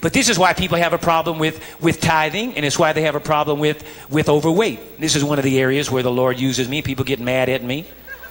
But this is why people have a problem with, with tithing, and it's why they have a problem with, with overweight. This is one of the areas where the Lord uses me. People get mad at me,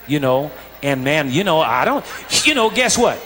you know. And man, you know, I don't, you know, guess what?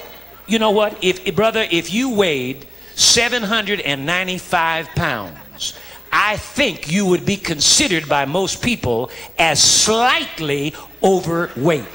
You know what? If, brother, if you weighed 795 pounds, I think you would be considered by most people as slightly overweight.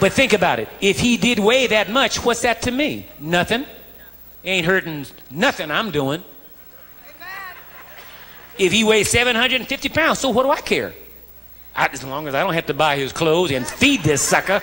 But think about it. If he did weigh that much, what's that to me? Nothing. Ain't hurting nothing I'm doing. If he weighs 750 pounds, so what do I care? I, as long as I don't have to buy his clothes and feed this sucker.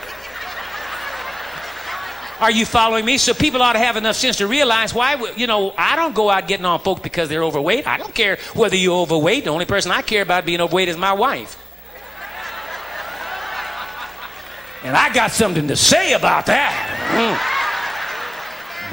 Are you following me? So people ought to have enough sense to realize why, you know, I don't go out getting on folks because they're overweight. I don't care whether you're overweight. The only person I care about being overweight is my wife. And I got something to say about that. Mm.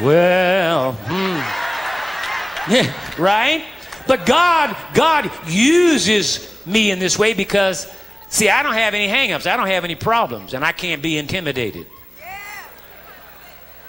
Well, hmm. yeah, right? But God, God uses me in this way because, see, I don't have any hangups. I don't have any problems, and I can't be intimidated.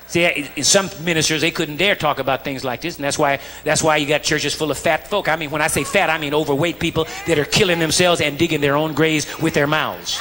See, some ministers they couldn't dare talk about things like this, and that's why that's why you got churches full of fat folk. I mean, when I say fat, I mean overweight people that are killing themselves and digging their own graves with their mouths.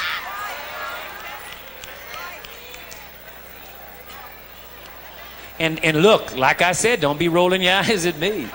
And, and look, like I said, don't be rolling your eyes at me.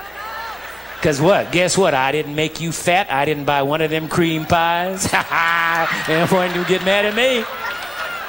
Because what? Guess what? I didn't make you fat. I didn't buy one of them cream pies. and when you get mad at me,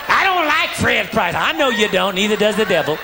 I don't like Fred Price. I know you don't. Neither does the devil.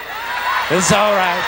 It's all right.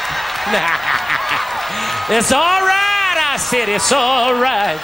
it's all right. I said it's all right.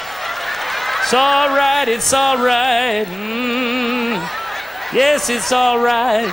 It's all right. It's all right. Mm. Yes, it's all right.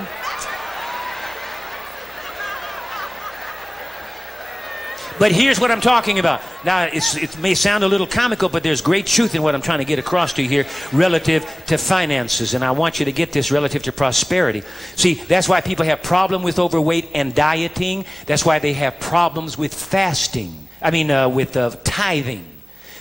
But here's what I'm talking about. Now, it may sound a little comical, but there's great truth in what I'm trying to get across to you here relative to finances. And I want you to get this relative to prosperity. See, that's why people have problem with overweight and dieting. That's why they have problems with fasting. I mean, uh, with uh, tithing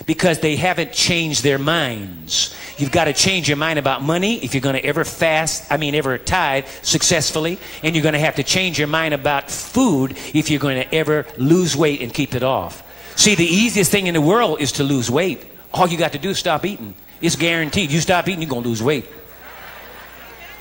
because they haven't changed their minds. You've got to change your mind about money if you're going to ever fast, I mean, ever tithe successfully. And you're going to have to change your mind about food if you're going to ever lose weight and keep it off. See, the easiest thing in the world is to lose weight. All you got to do is stop eating. It's guaranteed. You stop eating, you're going to lose weight.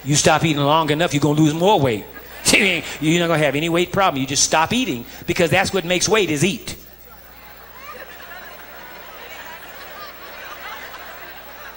You stop eating long enough, you're going to lose more weight. You're not going to have any weight problem. You just stop eating because that's what makes weight is eat.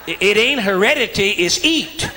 It ain't heredity, it's eat.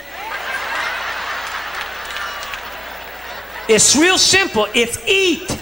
It's real simple. It's eat.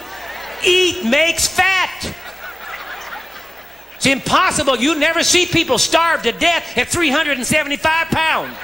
Eat makes fat. It's impossible. You never see people starve to death at 375 pounds.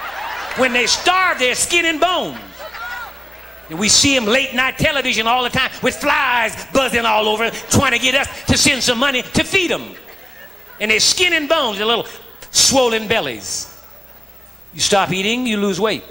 When they starve, they're skin and bones. And we see them late night television all the time with flies buzzing all over, trying to get us to send some money to feed them. And they're skin and bones, their little swollen bellies. You stop eating, you lose weight.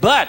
But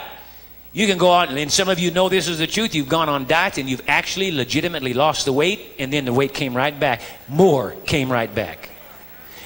you can go on, and some of you know this is the truth. You've gone on diets and you've actually legitimately lost the weight, and then the weight came right back. More came right back.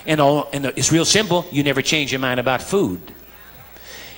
And, all, and it's real simple. You never change your mind about food.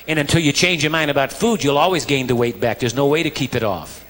And until you change your mind about food, you'll always gain the weight back. There's no way to keep it off.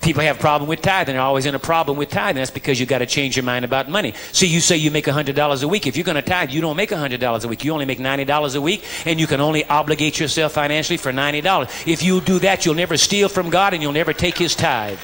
People have problem with tithing. They're always in a problem with tithing. That's because you've got to change your mind about money. See, you say you make $100 a week. If you're going to tithe, you don't make $100 a week. You only make $90 a week, and you can only obligate yourself financially for $90. If you do that, you'll never steal from God, and you'll never take his tithe.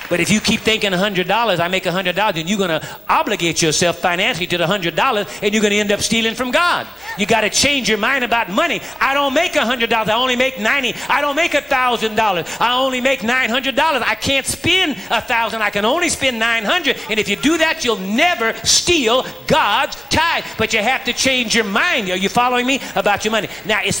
But if you keep thinking $100, I make $100, then you're going to obligate yourself financially to the $100 and you're going to end up stealing from God. You got to change your mind about money. I don't make a $100, I only make 90. I don't make a $1,000. I only make $900. I can't spend a 1000 I can only spend 900 And if you do that, you'll never steal God's tithe. But you have to change your mind. Are you following me about your money? Now, it's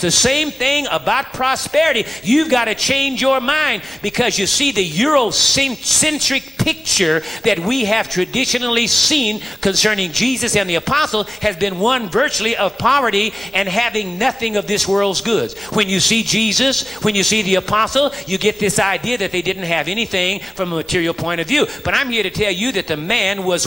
the same thing about prosperity. You've got to change your mind because you see the Eurocentric picture that we have traditionally seen concerning Jesus and the apostles has been one virtually of poverty and having nothing of this world's goods. When you see Jesus, when you see the apostle, you get this idea that they didn't have anything from a material point of view. But I'm here to tell you that the man was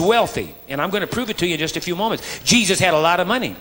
wealthy. And I'm going to prove it to you in just a few moments. Jesus had a lot of money.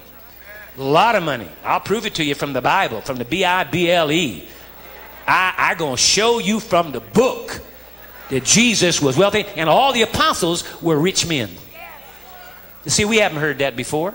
A lot of money. I'll prove it to you from the Bible, from the B I B L E. I, I gonna show you from the book that Jesus was wealthy and all the apostles were rich men. See, we haven't heard that before.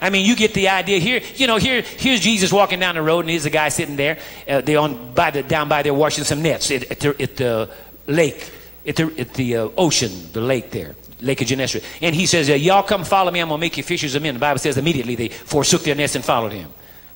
I mean, you get the idea here. You know, here, here's Jesus walking down the road, and here's a guy sitting there. Uh, they on by the down by there washing some nets at, at, the, at the lake, at the, at the uh, ocean, the lake there, Lake of Gennesaret. And he says, "Y'all come follow me. I'm gonna make you fishers of men." The Bible says immediately they forsook their nets and followed him.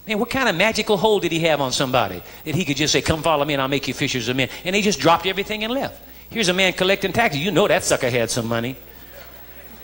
Man, what kind of magical hold did he have on somebody that he could just say, "Come follow me, and I'll make you fishers of men"? And they just dropped everything and left. Here's a man collecting taxes. You know that sucker had some money.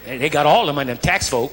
They got all the money, them tax folk.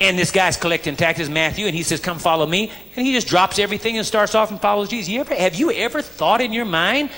And this guy's collecting taxes, Matthew, and he says, Come follow me. And he just drops everything and starts off and follows Jesus. You ever, have you ever thought in your mind?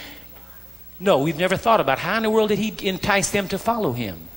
No, we've never thought about how in the world did he entice them to follow him?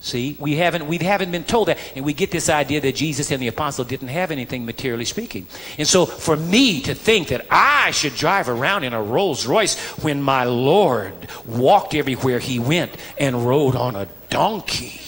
See, we haven't, we haven't been told that. And we get this idea that Jesus and the apostle didn't have anything materially speaking. And so for me to think that I should drive around in a Rolls Royce when my Lord walked everywhere he went and rode on a donkey.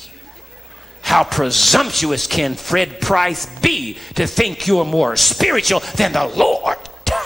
How presumptuous can Fred Price be to think you're more spiritual than the Lord?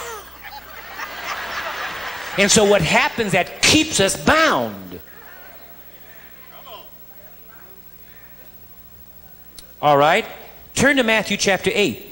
And so what happens that keeps us bound All right? Turn to Matthew chapter 8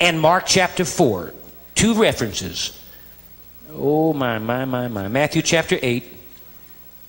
and Mark chapter 4. Two references. Oh, my, my, my, my. Matthew chapter 8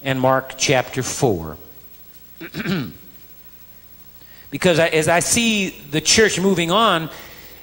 and Mark chapter 4. because I, as I see the church moving on,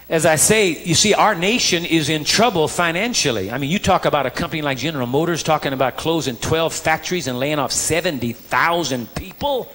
as I say, you see, our nation is in trouble financially. I mean, you talk about a company like General Motors talking about closing 12 factories and laying off 70,000 people.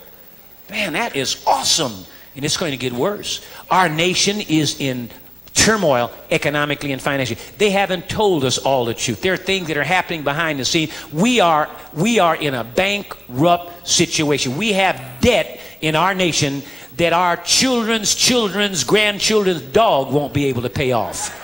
Man, that is awesome. And it's going to get worse. Our nation is in turmoil economically and financially. They haven't told us all the truth. There are things that are happening behind the scene. We are we are in a bankrupt situation. We have debt in our nation that our children's children's grandchildren's dog won't be able to pay off.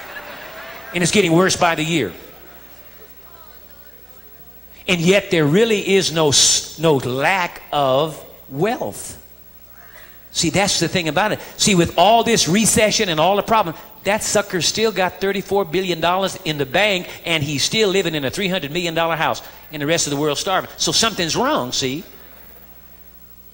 And it's getting worse by the year. And yet there really is no no lack of wealth. See, that's the thing about it. See, with all this recession and all the problem, that sucker still got $34 billion in the bank and he's still living in a $300 million house and the rest of the world starving. So something's wrong, see?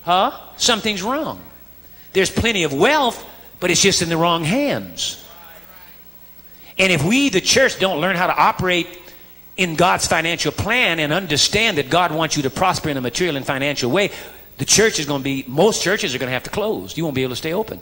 Huh? Something's wrong. There's plenty of wealth, but it's just in the wrong hands. And if we, the church, don't learn how to operate in God's financial plan and understand that God wants you to prosper in a material and financial way, the church is going to be, most churches are going to have to close. You won't be able to stay open.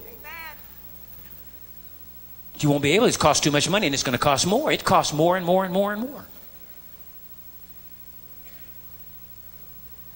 You won't be able, it's cost too much money and it's going to cost more. It costs more and more and more and more.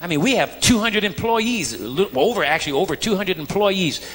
I mean, we have 200 employees, over actually over 200 employees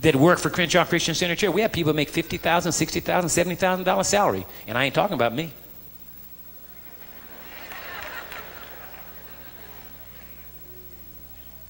that work for Crenshaw Christian Center Church. We have people make $50,000, $60,000, $70,000 salary, and I ain't talking about me.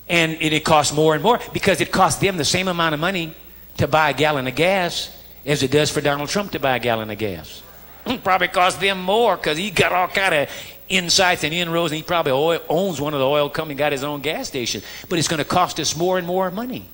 And it, it costs more and more because it costs them the same amount of money to buy a gallon of gas as it does for Donald Trump to buy a gallon of gas. Mm, probably costs them more because he got all kind of insights and inroads, and he probably oil, owns one of the oil company, got his own gas station. But it's going to cost us more and more money.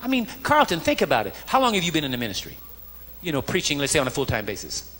I mean, Carlton, think about it. How long have you been in the ministry? You know, preaching, let's say, on a full-time basis.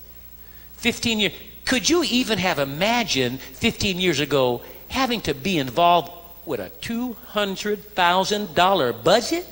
15 years. Could you even have imagined 15 years ago having to be involved with a $200,000 budget?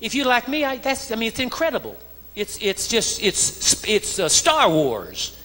If you're like me, I, that's, I mean, it's incredible. It's, it's just, it's, it's uh, Star Wars.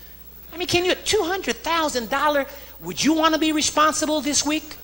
I mean, can you, $200,000, would you want to be responsible this week?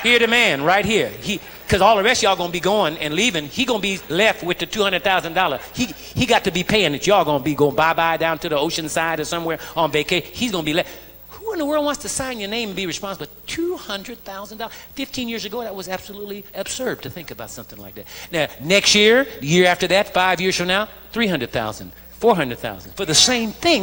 Here the man, right here. He, because all the rest y'all gonna be going and leaving. He gonna be left with the two hundred thousand dollar. He he got to be paying it. Y'all gonna be going bye bye down to the ocean side or somewhere on vacation. He's gonna be left. Who in the world wants to sign your name and be responsible? $200,000. 15 years ago, that was absolutely absurd to think about something like that. Now, next year, the year after that, five years from now, 300,000. 400,000 for the same thing.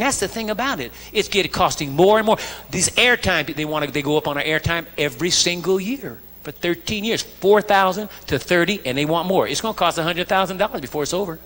That's the thing about it. It's getting costing more and more. These airtime, they want to, they go up on our airtime every single year for 13 years, 4,000 to 30, and they want more. It's going to cost $100,000 before it's over.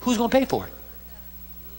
Who's going to pay for it?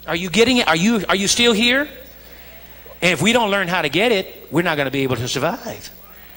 Are you getting it? Are you, are you still here? And if we don't learn how to get it, we're not going to be able to survive.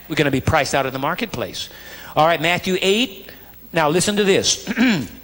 We're going to be priced out of the marketplace. All right, Matthew 8. Now listen to this.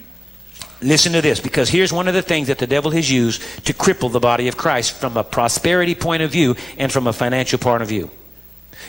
listen to this, because here's one of the things that the devil has used to cripple the body of Christ from a prosperity point of view and from a financial point of view.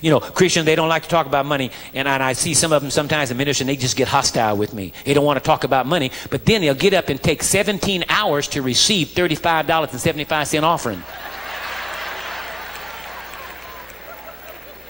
You know, Christians, they don't like to talk about money. And, and I see some of them sometimes in ministry and they just get hostile with me. They don't want to talk about money. But then they'll get up and take 17 hours to receive $35.75 offering.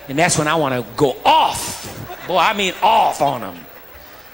And that's when I want to go off. Boy, I mean off on them.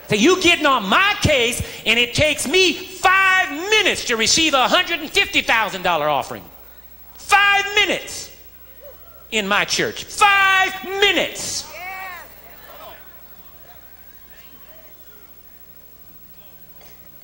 So you getting on my case, and it takes me five minutes to receive a $150,000 offering. Five minutes in my church. Five minutes.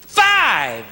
Five.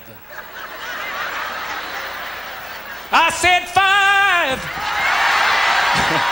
I said five.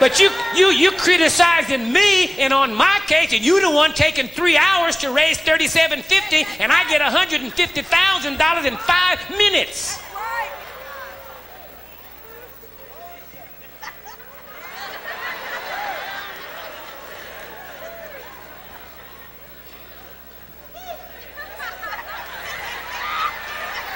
But you, you, you criticizing me and on my case, and you the one taking three hours to raise thirty-seven fifty, and I get hundred and fifty thousand dollars in five minutes.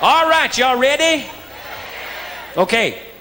All right, y'all ready? Okay.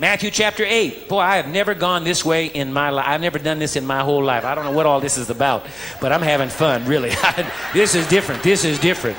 Matthew chapter 8. Boy, I have never gone this way in my life. I've never done this in my whole life. I don't know what all this is about, but I'm having fun, really. this is different. This is different.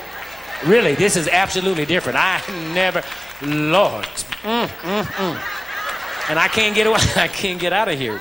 Really, this is absolutely different. I never, Lord. Mm, mm, mm. And I can't get away. I can't get out of here.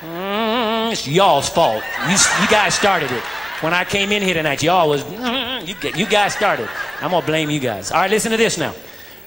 Mm, it's y'all's fault. You, you guys started it. When I came in here tonight, y'all was, you, you guys started. I'm going to blame you guys. All right, listen to this now.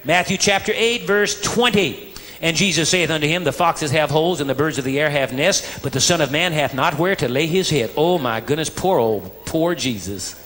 Matthew chapter 8, verse 20. And Jesus saith unto him, The foxes have holes, and the birds of the air have nests, but the Son of Man hath not where to lay his head. Oh my goodness, poor old, poor Jesus.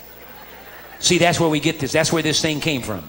See, that's where we get this. That's where this thing came from.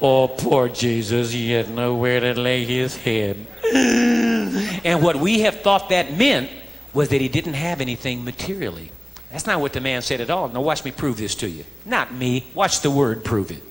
Oh, poor Jesus, he had nowhere to lay his head. and what we have thought that meant was that he didn't have anything materially. That's not what the man said at all. Now, watch me prove this to you. Not me. Watch the word prove it.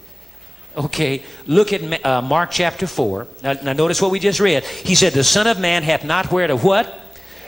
Okay, look at uh, Mark chapter 4. Now, now, notice what we just read. He said, The Son of Man hath not where to what?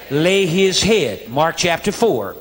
Lay his head. Mark chapter 4.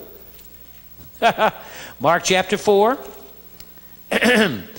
Mark chapter 4,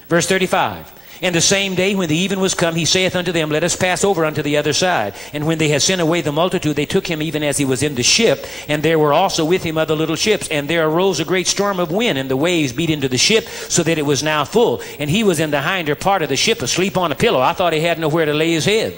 verse 35. And the same day, when the even was come, he saith unto them, Let us pass over unto the other side. And when they had sent away the multitude, they took him even as he was in the ship. And there were also with him other little ships. And there arose a great storm of wind, and the waves beat into the ship, so that it was now full. And he was in the hinder part of the ship, asleep on a pillow. I thought he had nowhere to lay his head.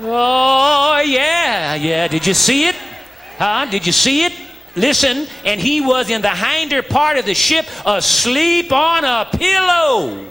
Oh, yeah, yeah. Did you see it? Huh? Did you see it? Listen, and he was in the hinder part of the ship asleep on a pillow.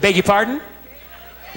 Beg your pardon?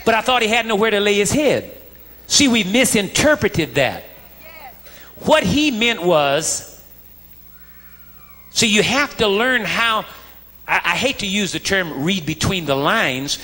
But I thought he had nowhere to lay his head. See, we misinterpreted that. What he meant was, see, you have to learn how, I, I hate to use the term read between the lines,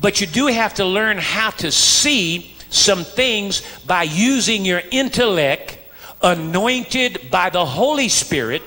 but you do have to learn how to see some things by using your intellect, anointed by the Holy Spirit,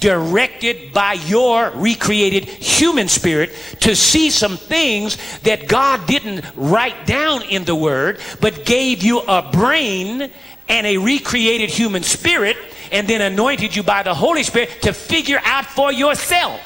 directed by your recreated human spirit to see some things that God didn't write down in the Word, but gave you a brain and a recreated human spirit, and then anointed you by the Holy Spirit to figure out for yourself.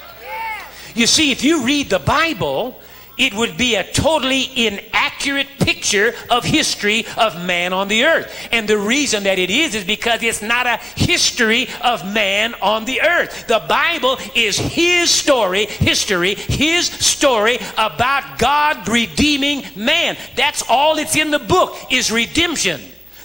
You see, if you read the Bible, it would be a totally inaccurate picture of history of man on the earth. And the reason that it is is because it's not a history of man on the earth. The Bible is his story, history, his story about God redeeming man. That's all it's in the book is redemption.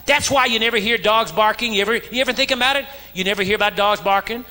That's why you never hear dogs barking. You ever, you ever think about it? You never hear about dogs barking.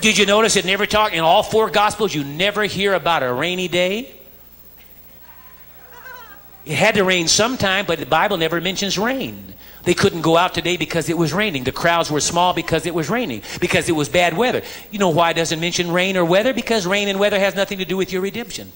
Did you notice it never talk in all four gospels you never hear about a rainy day? It had to rain sometime, but the Bible never mentions rain. They couldn't go out today because it was raining. The crowds were small because it was raining, because it was bad weather. You know why it doesn't mention rain or weather? Because rain and weather has nothing to do with your redemption.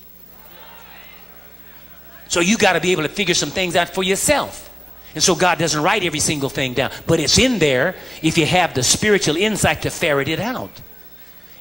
So you got to be able to figure some things out for yourself. And so God doesn't write every single thing down, but it's in there if you have the spiritual insight to ferret it out.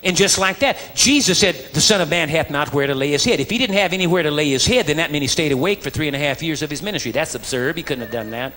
And just like that, Jesus said, The Son of Man hath not where to lay his head. If he didn't have anywhere to lay his head, then that meant he stayed awake for three and a half years of his ministry. That's absurd. He couldn't have done that.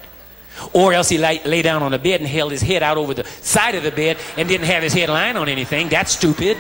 Or else he lay, lay down on a bed and held his head out over the side of the bed and didn't have his head lying on anything. That's stupid.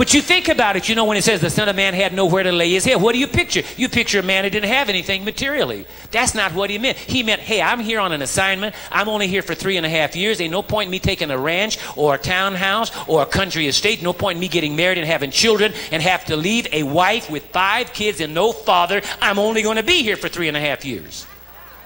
But you think about it, you know, when it says the Son of Man had nowhere to lay his head, what do you picture? You picture a man who didn't have anything materially. That's not what he meant. He meant, hey, I'm here on an assignment. I'm only here for three and a half years. Ain't no point in me taking a ranch or a townhouse or a country estate. No point in me getting married and having children and have to leave a wife with five kids and no father. I'm only going to be here for three and a half years.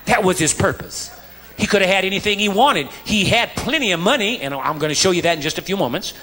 That was his purpose. He could have had anything he wanted. He had plenty of money, and I'm going to show you that in just a few moments.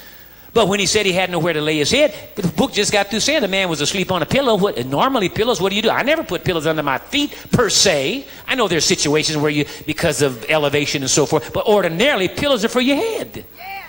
But when he said he had nowhere to lay his head, the book just got through saying the man was asleep on a pillow. What, normally, pillows, what do you do? I never put pillows under my feet per se. I know there's situations where you, because of elevation and so forth, but ordinarily, pillows are for your head. Yes.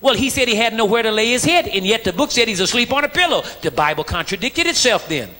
Well, he said he had nowhere to lay his head, and yet the book said he's asleep on a pillow. The Bible contradicted itself then.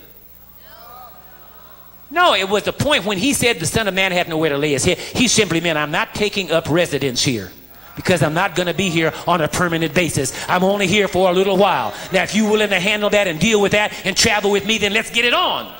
No, it was the point when he said the Son of Man had nowhere to lay his head. He simply meant, I'm not taking up residence here because I'm not going to be here on a permanent basis. I'm only here for a little while. Now, if you're willing to handle that and deal with that and travel with me, then let's get it on.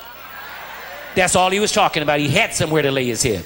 That's all he was talking about. He had somewhere to lay his head.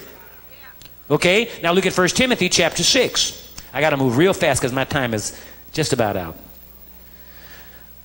Okay? Now look at 1 Timothy chapter 6. I got to move real fast because my time is just about out.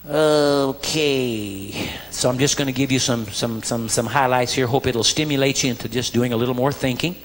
Okay. So I'm just going to give you some, some, some, some highlights here. Hope it'll stimulate you into just doing a little more thinking.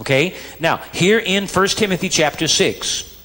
Okay? Now, here in 1 Timothy chapter 6,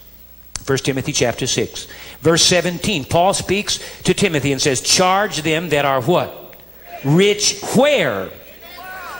1 Timothy chapter 6, verse 17, Paul speaks to Timothy and says, Charge them that are what? Rich where?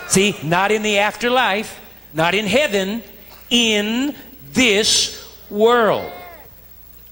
See, not in the afterlife, not in heaven, in this world.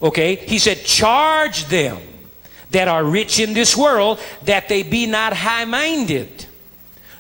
Okay? He said, Charge them that are rich in this world that they be not high minded,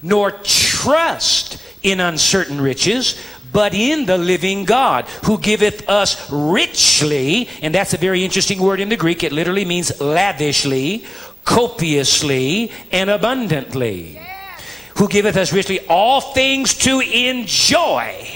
nor trust in uncertain riches, but in the living God, who giveth us richly, and that's a very interesting word in the Greek. It literally means lavishly, copiously, and abundantly. who giveth us richly all things to enjoy.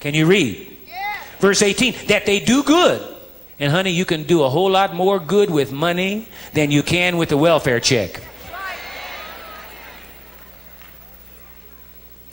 Can you read? Verse 18, that they do good. And honey, you can do a whole lot more good with money than you can with the welfare check.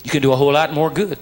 You can do a whole lot more good.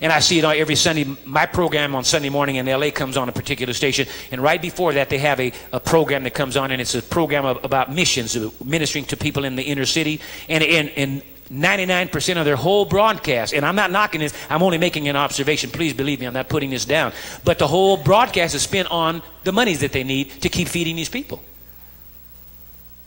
And I see it on every Sunday. My program on Sunday morning in LA comes on a particular station. And right before that, they have a, a program that comes on, and it's a program of, about missions, ministering to people in the inner city. And, and 99% of their whole broadcast, and I'm not knocking this, I'm only making an observation. Please believe me, I'm not putting this down. But the whole broadcast is spent on the monies that they need to keep feeding these people.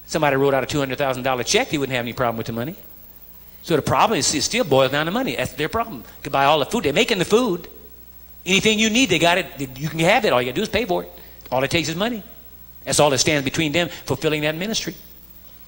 Somebody wrote out a $200,000 check, he wouldn't have any problem with the money. So the problem is it still boils down to money. That's their problem. You can buy all the food. They're making the food. Anything you need, they got it. You can have it. All you got to do is pay for it. All it takes is money. That's all that stands between them fulfilling that ministry.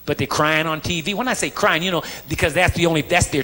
But they're crying on TV. When I say crying, you know, because that's the only, that's their,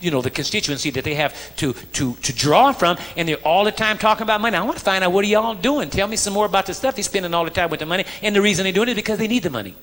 you know, the constituency that they have to, to, to draw from. And they're all the time talking about money. I want to find out what are y'all doing. Tell me some more about the stuff they're spending all the time with the money. And the reason they're doing it is because they need the money.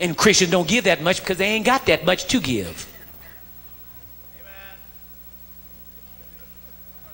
And Christians don't give that much because they ain't got that much to give.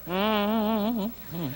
Mm-hmm.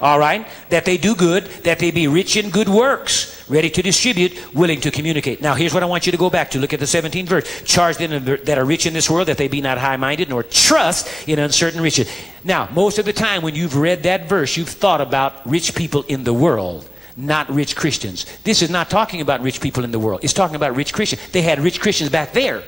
All right? That they do good, that they be rich in good works, ready to distribute, willing to communicate. Now, here's what I want you to go back to. Look at the 17th verse. Charge them that are rich in this world, that they be not high minded, nor trust in uncertain riches. Now, most of the time when you've read that verse, you've thought about rich people in the world not rich Christians. This is not talking about rich people in the world. It's talking about rich Christians. They had rich Christians back there.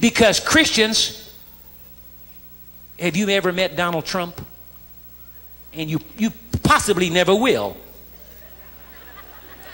Because Christians, have you ever met Donald Trump? And you, you possibly never will.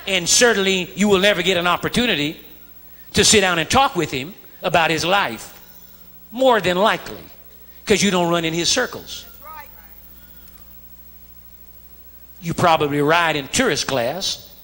And certainly you will never get an opportunity to sit down and talk with him about his life. More than likely. Because you don't run in his circles. You probably ride in tourist class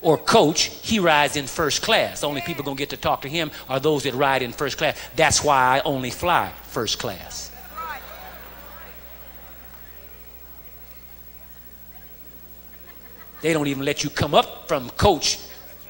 or coach, he rides in first class. The only people going to get to talk to him are those that ride in first class. That's why I only fly first class. They don't even let you come up from coach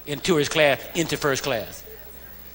in tourist class into first class.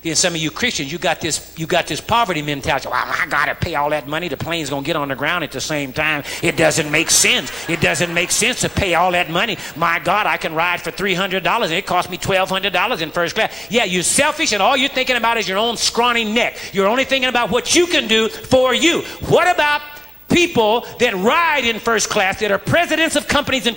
Then some of you Christians, you got this, you got this poverty mentality. Well, I gotta pay all that money. The plane's gonna get on the ground at the same time. It doesn't make sense. It doesn't make sense to pay all that money. My God, I can ride for three hundred dollars and it cost me twelve hundred dollars in first class. Yeah, you're selfish and all you're thinking about is your own scrawny neck. You're only thinking about what you can do for you. What about people that ride in first class that are presidents of companies and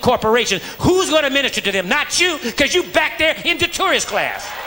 corporations? Who's to minister to them? Not you, because you back there into tourist class.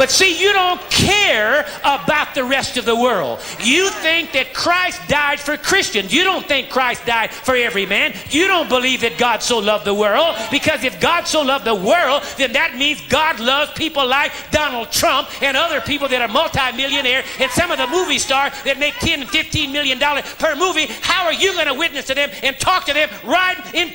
But see, you don't care about the rest of the world. You think that Christ died for Christians. You don't think Christ died for every man. You don't believe that God so loved the world because if God so loved the world, then that means God loves people like Donald Trump and other people that are multimillionaire and some of the movie stars that make 10 and 15 million dollars per movie. How are you going to witness to them and talk to them right in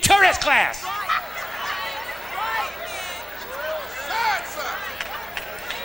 tourist class?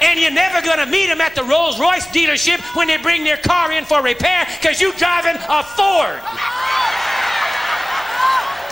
And you're never going to meet them at the Rolls Royce dealership when they bring their car in for repair because you're driving a Ford.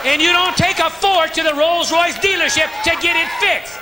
And you don't take a Ford to the Rolls Royce dealership to get it fixed.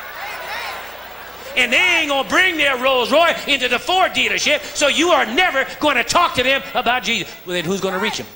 And they ain't going to bring their Rolls Royce into the Ford dealership, so you are never going to talk to them about Jesus. Well, then who's going to reach them?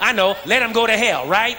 I know, let them go to hell, right?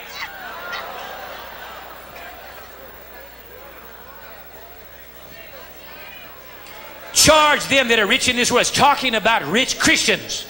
Charge them that are rich in this world. It's talking about rich Christians.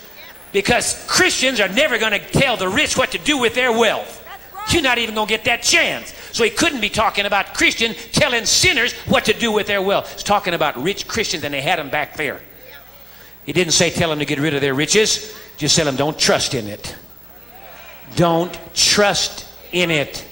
Because Christians are never going to tell the rich what to do with their wealth. You're not even going to get that chance. So he couldn't be talking about Christians telling sinners what to do with their wealth. He's talking about rich Christians, and they had them back there. He didn't say tell them to get rid of their riches. Just tell them don't trust in it. Don't trust in it.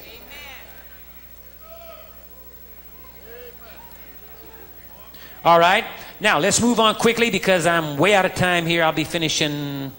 All right? Now, let's move on quickly because I'm way out of time here. I'll be finishing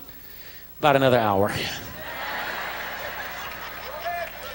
about another hour.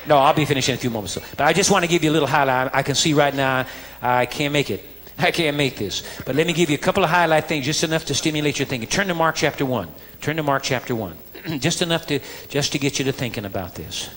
No, I'll be finishing in a few moments. But I just want to give you a little highlight. I can see right now I can't make it. I can't make this. But let me give you a couple of highlight things, just enough to stimulate your thinking. Turn to Mark chapter 1. Turn to Mark chapter 1. just enough to just to get you to thinking about this.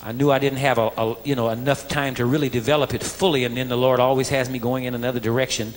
I knew I didn't have a, a, you know enough time to really develop it fully, and then the Lord always has me going in another direction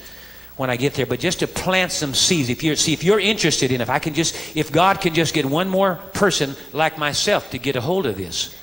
when I get there. But just to plant some seeds, if you're see if you're interested in, if I can just, if God can just get one more person like myself to get a hold of this,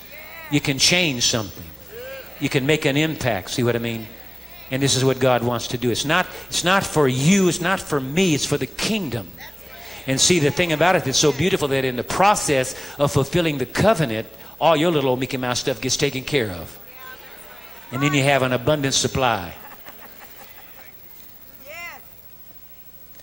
you can change something. You can make an impact. See what I mean? And this is what God wants to do. It's not, it's not for you, it's not for me, it's for the kingdom. And see, the thing about it that's so beautiful that in the process of fulfilling the covenant, all your little old Mickey Mouse stuff gets taken care of. And then you have an abundant supply.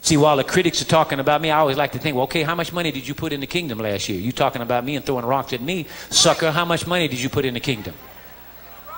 See, while the critics are talking about me, I always like to think, well, okay, how much money did you put in the kingdom last year? You talking about me and throwing rocks at me, sucker. How much money did you put in the kingdom?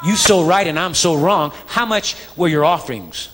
You so right and I'm so wrong. How much were your offerings?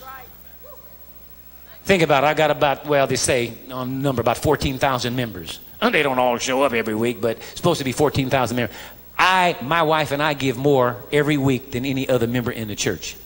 Think about it. I got about, well, they say on number about 14,000 members. They don't all show up every week, but it's supposed to be 14,000 members. I, my wife and I give more every week than any other member in the church.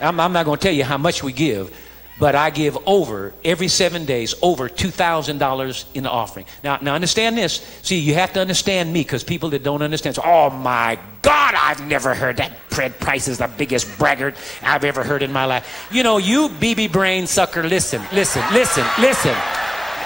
I'm, I'm not going to tell you how much we give, but I give over every seven days over two thousand dollars in the offering. Now, now understand this. See, you have to understand me because people that don't understand, say, oh my God, I've never heard that. Fred Price is the biggest braggart I've ever heard in my life. You know, you BB brain sucker. Listen, listen, listen, listen.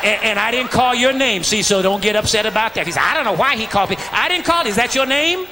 And, and, I didn't call your name. See, so don't get upset about that. He said, I don't know why he called me. I didn't call. Is that your name?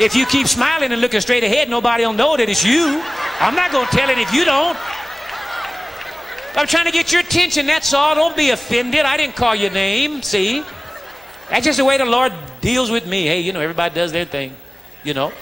If you keep smiling and looking straight ahead, nobody will know that it's you. I'm not going to tell it if you don't. I'm trying to get your attention, that's all. Don't be offended. I didn't call your name, see? That's just the way the Lord deals with me. Hey, you know, everybody does their thing, you know.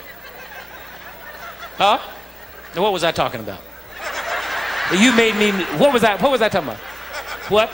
Huh? What was I talking about? You made me, what was that, what was I talking about? What?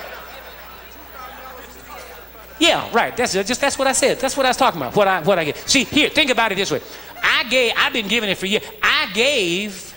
Yeah, right. That's just that's what I said. That's what I was talking about. What I what I get. See, here, think about it this way. I gave, I've been giving it for years. I gave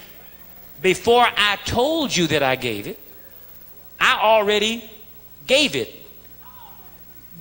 before I told you that I gave it. I already gave it.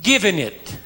Given it.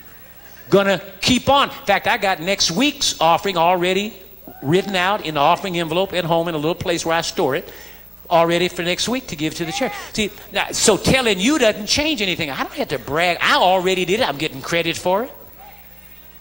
Gonna keep on. In fact, I got next week's offering already written out in the offering envelope at home in a little place where I store it already for next week to give to the church. See, so telling you doesn't change anything. I don't have to brag. I already did it. I'm getting credit for it.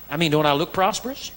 I mean, don't I look prosperous?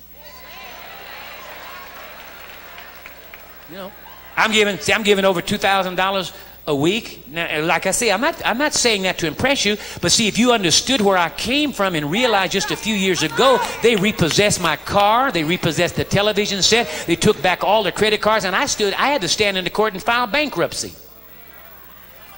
You know, I'm giving. See, I'm giving over two thousand dollars a week. Now, like I say, I'm not, I'm not saying that to impress you, but see, if you understood where I came from and realized just a few years ago, they repossessed my car, they repossessed the television set, they took back all the credit cards, and I stood, I had to stand in the court and file bankruptcy.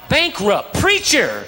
Bankrupt preacher.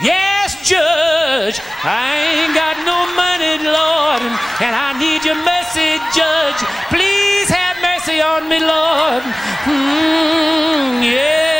Yes, judge, I ain't got no money, Lord, and I need your mercy, judge. Please have mercy on me, Lord. Mm, yeah.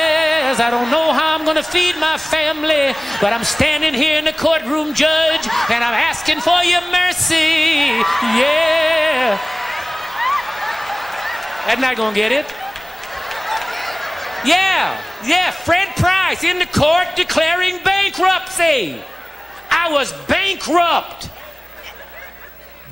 I don't know how I'm going to feed my family, but I'm standing here in the courtroom, Judge, and I'm asking for your mercy. Yeah. I'm not going to get it. Yeah, yeah, Fred Price in the court declaring bankruptcy. I was bankrupt,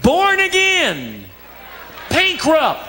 born again, bankrupt.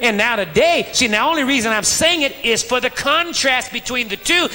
And now today, see, the only reason I'm saying it is for the contrast between the two.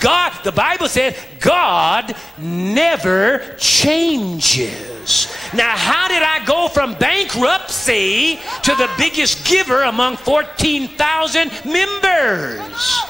God, the Bible says, God never changes. Now, how did I go from bankruptcy to the biggest giver among 14,000 members?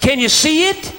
Can you see it?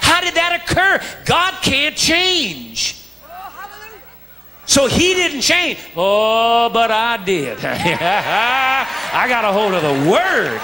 How did that occur? God can't change. So he didn't change. Oh, but I did. I got a hold of the word.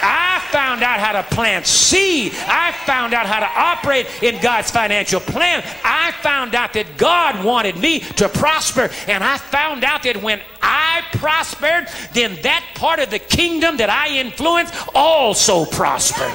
I found out how to plant seed. I found out how to operate in God's financial plan. I found out that God wanted me to prosper. And I found out that when I prospered, then that part of the kingdom that I influenced also prospered.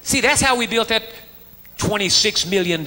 See, that's how we built that $26 million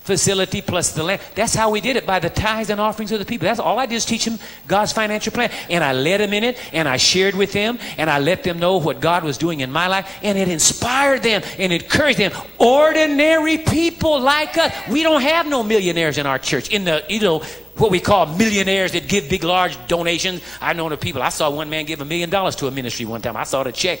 facility plus the land. That's how we did it by the tithes and offerings of the people. That's all I did is teach them God's financial plan. And I led them in it and I shared with them and I let them know what God was doing in my life and it inspired them and encouraged them. Ordinary people like us. We don't have no millionaires in our church. In the, you know, what we call millionaires that give big, large donations. I know the people. I saw one man give a million dollars to a ministry one time. I saw the check.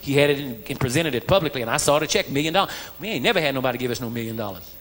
He had it in, and presented it publicly, and I saw the check, million dollars. We ain't never had nobody give us no million dollars.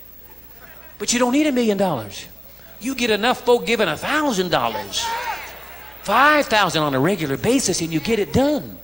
But you don't need a million dollars. You get enough folk giving a thousand dollars, five thousand on a regular basis, and you get it done.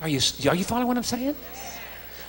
Are you are you following what I'm saying?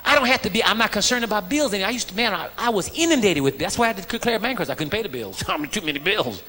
I don't have to be, I'm not concerned about bills. And I used to, man, I, I was inundated with, that's why I had to declare bankruptcy. I couldn't pay the bills. I mean, too many bills.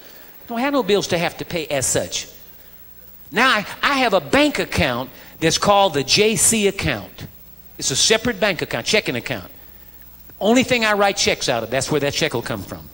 I don't have no bills to have to pay as such. Now I, I have a bank account that's called the JC account. It's a separate bank account, checking account. Only thing I write checks out of, that's where that check will come from,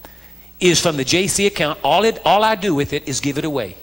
is from the JC account. All, it, all I do with it is give it away.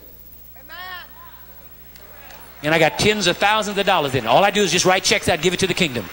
And I got tens of thousands of dollars in it. All I do is just write checks out, give it to the kingdom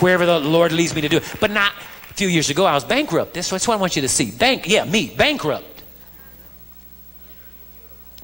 wherever the Lord leads me to do it. But not a few years ago, I was bankrupt. That's, what I want you to see. Bank, yeah, me, bankrupt.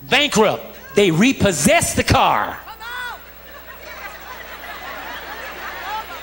Bankrupt. They repossessed the car.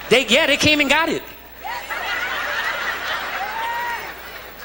They, yeah, they came and got it.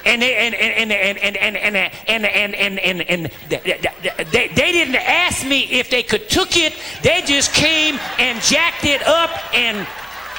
And they, and, and, and, and, and, and, and, and, and, and, and they, they didn't ask me if they could took it. They just came and jacked it up and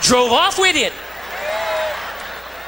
drove off with it.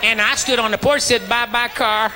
And I stood on the porch said, bye bye, car.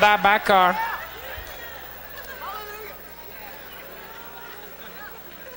Bye bye, car.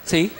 See?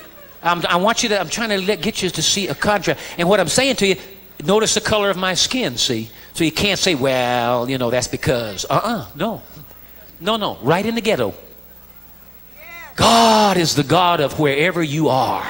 I'm, i want you to, I'm trying to let, get you to see a contrast. And what I'm saying to you, notice the color of my skin, see? So you can't say, well, you know, that's because. Uh uh no. No, no. Right in the ghetto. God is the God of wherever you are.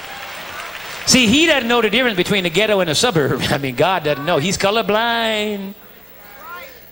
See, he doesn't know the difference between the ghetto and a suburb. I mean, God doesn't know. He's colorblind.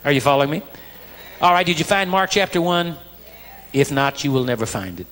Are you following me? All right, did you find Mark chapter 1? If not, you will never find it.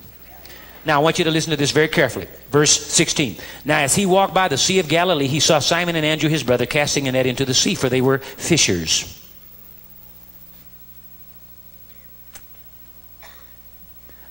Now, I want you to listen to this very carefully. Verse 16. Now, as he walked by the Sea of Galilee, he saw Simon and Andrew, his brother, casting a net into the sea, for they were fishers.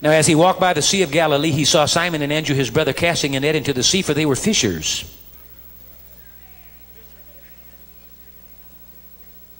Now, as he walked by the Sea of Galilee, he saw Simon and Andrew, his brother, casting a net into the sea, for they were fishers.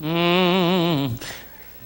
Mm.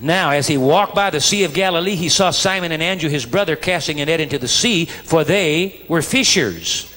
Now, as he walked by the Sea of Galilee, he saw Simon and Andrew, his brother, casting a net into the sea, for they were fishers.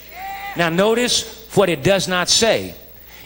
Now, notice what it does not say.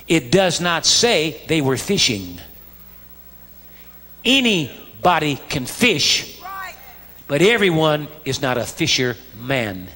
It does not say they were fishing. Anybody can fish but everyone is not a fisherman.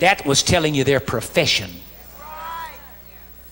That was telling you their profession.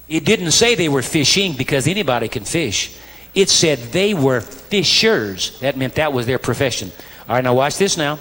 It didn't say they were fishing because anybody can fish. It said they were fishers. That meant that was their profession. All right, now watch this now.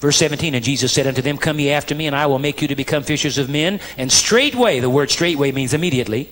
Verse 17, and Jesus said unto them, Come ye after me, and I will make you to become fishers of men. And straightway, the word straightway means immediately,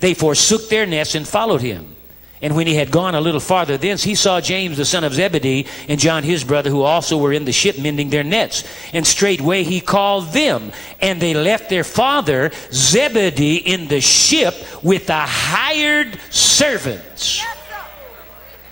they forsook their nets and followed him. And when he had gone a little farther thence, he saw James the son of Zebedee and John his brother, who also were in the ship mending their nets. And straightway he called them, and they left their father Zebedee in the ship with the hired servants. Yes,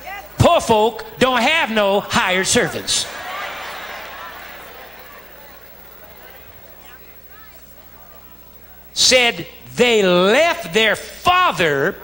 yes. Poor folk don't have no hired servants. Said they left their father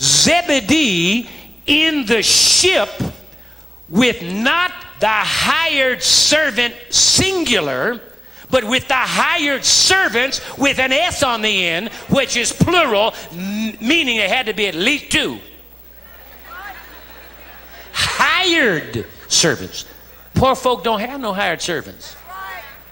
Zebedee in the ship with not the hired servant singular, but with the hired servants with an S on the end, which is plural, meaning it had to be at least two. Hired servants. Poor folk don't have no hired servants.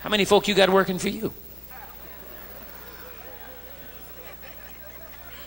How many folk you got working for you?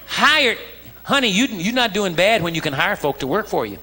Hired Honey, you, you're not doing bad when you can hire folk to work for you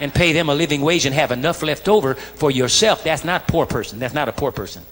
and pay them a living wage and have enough left over for yourself. That's not poor person. That's not a poor person.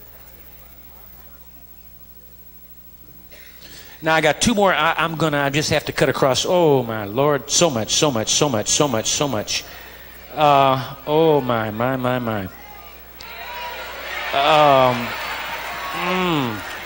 Now I got two more. I, am gonna. I just have to cut across. Oh my Lord, so much, so much, so much, so much, so much. Uh, oh my, my, my, my. Um. Mm.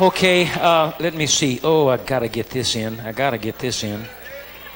Okay, uh, let me see. Oh, I gotta get this in. I gotta get this in.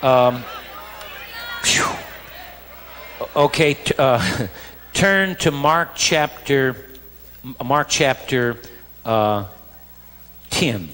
Um, okay, t- uh, turn to Mark chapter, Mark chapter uh, 10.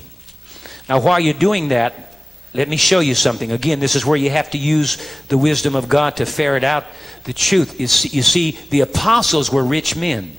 Now, while you're doing that, let me show you something. Again, this is where you have to use the wisdom of God to ferret out the truth. You see, you see the apostles were rich men.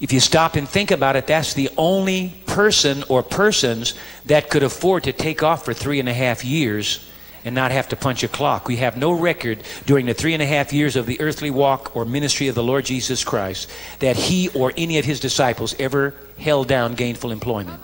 If you stop and think about it, that's the only person or persons that could afford to take off for three and a half years and not have to punch a clock. We have no record during the three and a half years of the earthly walk or ministry of the Lord Jesus Christ that he or any of his disciples ever held down gainful employment.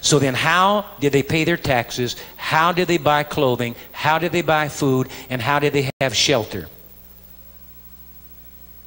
So then, how did they pay their taxes? How did they buy clothing? How did they buy food? And how did they have shelter?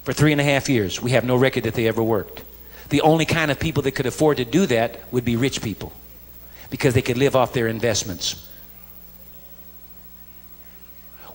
For three and a half years, we have no record that they ever worked. The only kind of people that could afford to do that would be rich people because they could live off their investments.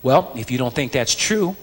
Well, if you don't think that's true,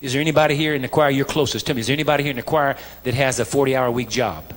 is there anybody here in the choir you're closest to me? Is there anybody here in the choir that has a 40 hour week job?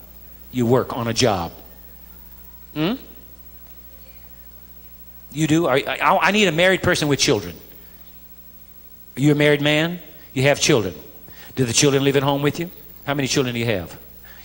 You work on a job. Hmm? You do? I, need a married person with children. Are you a married man? You have children. Do the children live at home with you? How many children do you have?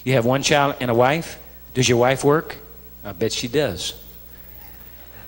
You have one child and a wife? Does your wife work? I bet she does.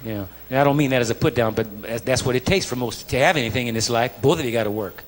Yeah. I don't mean that as a put down, but that's what it takes for most to have anything in this life. Both of you got to work.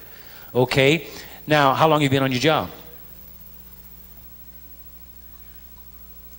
Okay. Now, how long have you been on your job?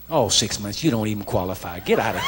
Oh, six months. You don't even qualify. Get out of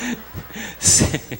here.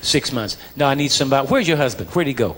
six months. No, I need somebody. Where's your husband? Where'd he go?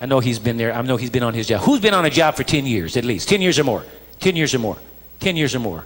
I know he's been there. I know he's been on his job. Who's been on a job for 10 years at least? 10 years or more? 10 years or more? 10 years or more.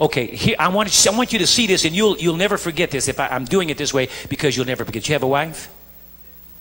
Okay, here, I, want, I want you to see this, and you'll, you'll never forget this if I, I'm doing it this way because you'll never forget. You have a wife?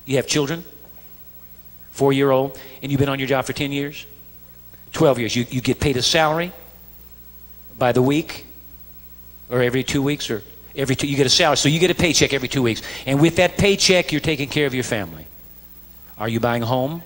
You have children? Four year old? And you've been on your job for 10 years? 12 years. You, you get paid a salary by the week? Or every two weeks? Or every two? You get a salary. So you get a paycheck every two weeks. And with that paycheck, you're taking care of your family. Are you buying a home?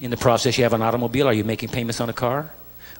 In the process, you have an automobile. Are you making payments on a car?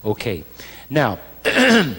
Okay. Now,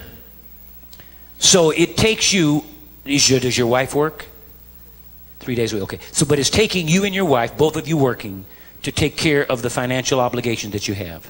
so it takes you, your, does your wife work? Three days a week. Okay. So, but it's taking you and your wife, both of you working, to take care of the financial obligation that you have.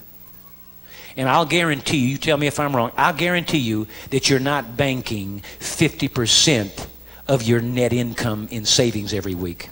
And I'll guarantee you, you tell me if I'm wrong, I'll guarantee you that you're not banking 50% of your net income in savings every week.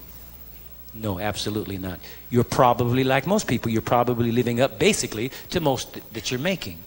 No, absolutely not. You're probably, like most people, you're probably living up basically to most that you're making.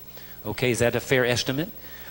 Okay, is that a fair estimate?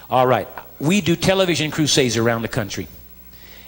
All right. We do television crusades around the country.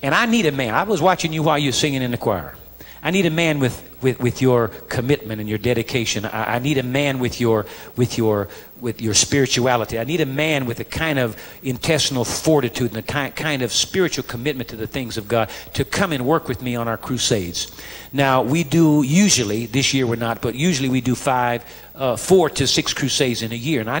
And I need a man. I was watching you while you were singing in the choir. I need a man with, with, with your commitment and your dedication. I, I need a man with your, with, your, with your spirituality. I need a man with a kind of intestinal fortitude and a kind of spiritual commitment to the things of God to come and work with me on our crusades. Now, we do usually, this year we're not, but usually we do five uh, four to six crusades in a year, and I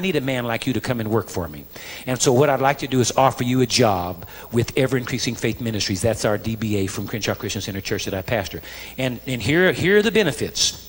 need a man like you to come and work for me. And so, what I'd like to do is offer you a job with Ever Increasing Faith Ministries. That's our DBA from Crenshaw Christian Center Church that I pastor. And, and here, here are the benefits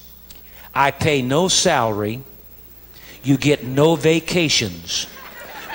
I pay no salary, you get no vacations,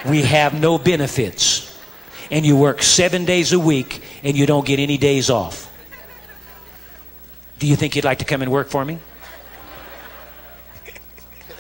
we have no benefits, and you work seven days a week and you don't get any days off. Do you think you'd like to come and work for me?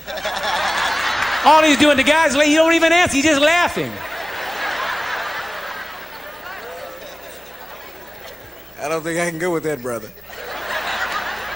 All he's doing, the guy's like, he don't even answer, he's just laughing. I don't think I can go with that, brother.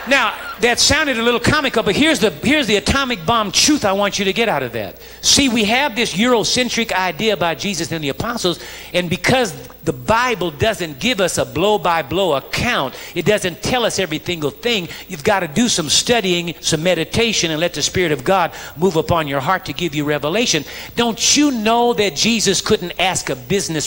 Now, that sounded a little comical, but here's the, here's the atomic bomb truth I want you to get out of that. See, we have this Eurocentric idea about Jesus and the apostles, and because the Bible doesn't give us a blow by blow account. It doesn't tell us every single thing. You've got to do some studying, some meditation, and let the Spirit of God move upon your heart to give you revelation. Don't you know that Jesus couldn't ask a business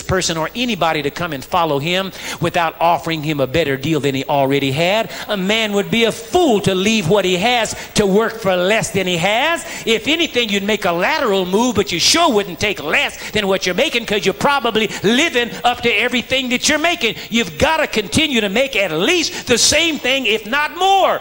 person or anybody to come and follow him without offering him a better deal than he already had? A man would be a fool to leave what he has to work for less than he has. If anything, you'd make a lateral move, but you sure wouldn't take less than what you're making because you're probably living up to everything that you're making. You've got to continue to make at least the same thing, if not more.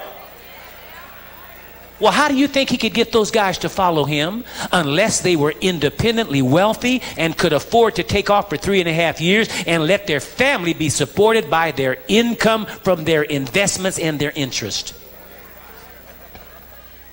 Well, how do you think he could get those guys to follow him unless they were independently wealthy and could afford to take off for three and a half years and let their family be supported by their income from their investments and their interest?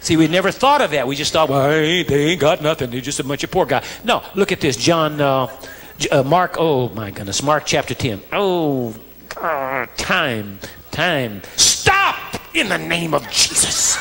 See, we never thought of that. We just thought, well, they ain't got nothing. They're just a bunch of poor guys. No, look at this. John, uh, uh, Mark, oh my goodness, Mark chapter 10. Oh, time, time. Stop in the name of Jesus.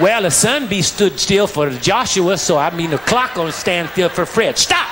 Well, the sun be stood still for Joshua, so I mean the clock gonna stand still for Fred. Stop!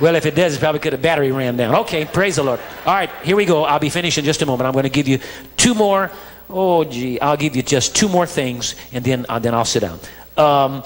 Well, if it does, it's probably because the battery ran down. Okay, praise the Lord. All right, here we go. I'll be finished in just a moment. I'm going to give you two more. Oh, gee, I'll give you just two more things, and then uh, then I'll sit down. Um,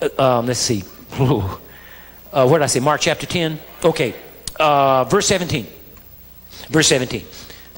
uh, um, let's see. Uh, where did I say? Mark chapter 10. Okay, uh, verse 17. Verse 17.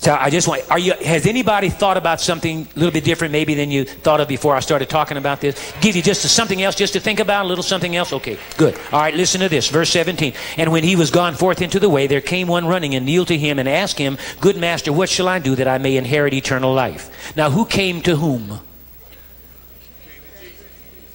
So I just want, are you, has anybody thought about something a little bit different maybe than you thought of before I started talking about this? Give you just something else just to think about, a little something else? Okay, good. All right, listen to this. Verse 17. And when he was gone forth into the way, there came one running and kneeled to him and asked him, Good master, what shall I do that I may inherit eternal life? Now, who came to whom?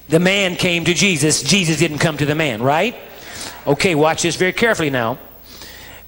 The man came to Jesus. Jesus didn't come to the man, right? Okay, watch this very carefully now.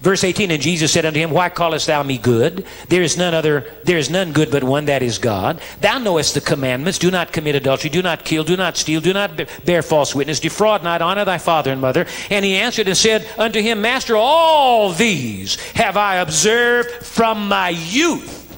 Verse 18, and Jesus said unto him, Why callest thou me good? There is none other, there is none good but one that is God. Thou knowest the commandments, do not commit adultery, do not kill, do not steal, do not bear false witness, defraud not, honor thy father and mother. And he answered and said unto him, Master, all these have I observed from my youth.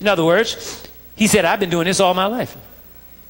In other words, he said, I've been doing this all my life.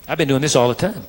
I've been doing this all the time.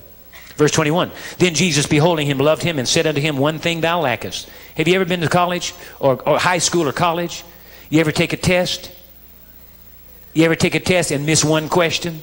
Verse 21 Then Jesus, beholding him, loved him and said unto him, One thing thou lackest. Have you ever been to college or, or high school or college? You ever take a test? You ever take a test and miss one question?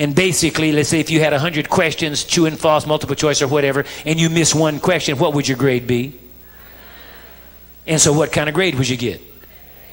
And basically, let's say if you had 100 questions, true and false, multiple choice, or whatever, and you miss one question, what would your grade be? And so, what kind of grade would you get?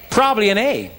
Probably an A.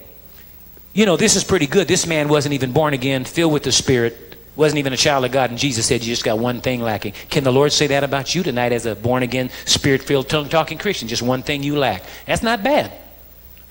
You know, this is pretty good. This man wasn't even born again, filled with the Spirit, wasn't even a child of God, and Jesus said, You just got one thing lacking. Can the Lord say that about you tonight as a born again, spirit filled, tongue talking Christian? Just one thing you lack. That's not bad.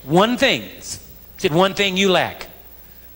One thing. Said, One thing you lack.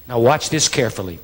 Now, watch this carefully.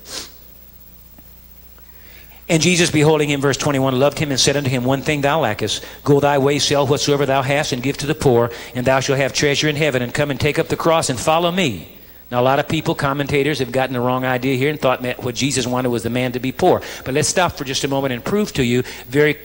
And Jesus, beholding him, verse 21, loved him and said unto him, One thing thou lackest. Go thy way, sell whatsoever thou hast, and give to the poor, and thou shalt have treasure in heaven, and come and take up the cross and follow me. Now, a lot of people, commentators, have gotten the wrong idea here and thought that what Jesus wanted was the man to be poor. But let's stop for just a moment and prove to you very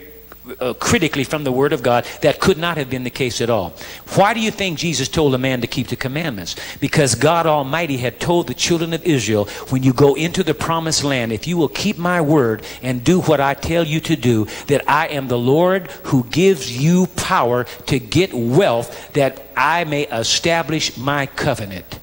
uh, critically from the Word of God that could not have been the case at all. Why do you think Jesus told a man to keep the commandments? Because God Almighty had told the children of Israel, when you go into the promised land, if you will keep my word and do what I tell you to do, that I am the Lord who gives you power to get wealth that I may establish my covenant.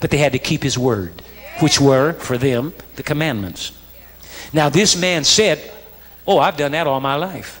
But they had to keep his word, which were, for them, the commandments. Now, this man said, Oh, I've done that all my life.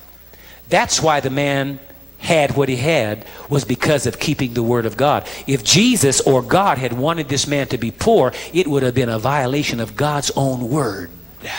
That's why the man had what he had was because of keeping the word of God. If Jesus or God had wanted this man to be poor, it would have been a violation of God's own word.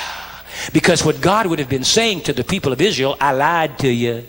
Because what God would have been saying to the people of Israel, I lied to you.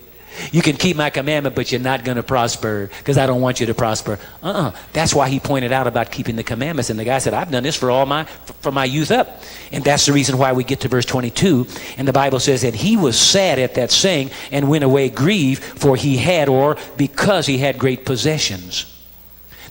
You can keep my commandment, but you're not going to prosper because I don't want you to prosper. Uh-uh. That's why he pointed out about keeping the commandments. And the guy said, I've done this for all my, from my youth up. And that's the reason why we get to verse 22. And the Bible says, and he was sad at that saying and went away grieved for he had, or because he had great possessions.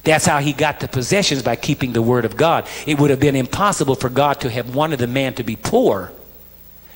That's how he got the possessions by keeping the word of God. It would have been impossible for God to have wanted the man to be poor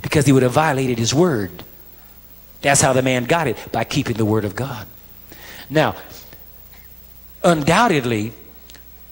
because he would have violated his word. That's how the man got it, by keeping the word of God. Now, undoubtedly,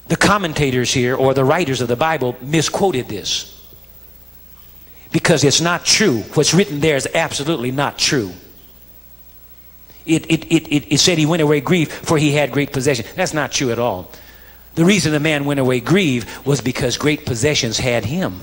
the commentators here or the writers of the Bible misquoted this because it's not true. What's written there is absolutely not true. It, it, it, it, said he went away grieved for he had great possession. That's not true at all. The reason the man went away grieved was because great possessions had him.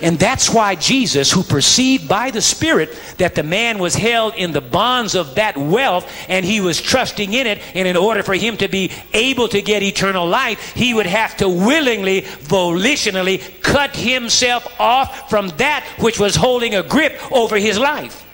And that's why Jesus, who perceived by the Spirit that the man was held in the bonds of that wealth and he was trusting in it, and in order for him to be able to get eternal life, he would have to willingly, volitionally cut himself off from that which was holding a grip over his life.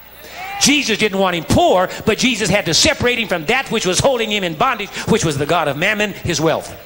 Jesus didn't want him poor, but Jesus had to separate him from that which was holding him in bondage, which was the God of mammon, his wealth.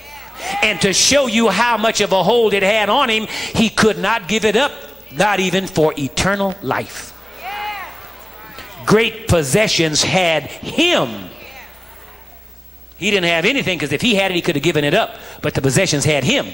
And to show you how much of a hold it had on him, he could not give it up, not even for eternal life. Great possessions had him. He didn't have anything because if he had it, he could have given it up. But the possessions had him.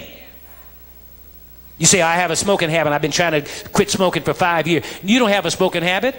You say, I have a smoking habit. I've been trying to quit smoking for five years. You don't have a smoking habit.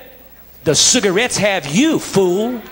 The cigarettes have you, fool.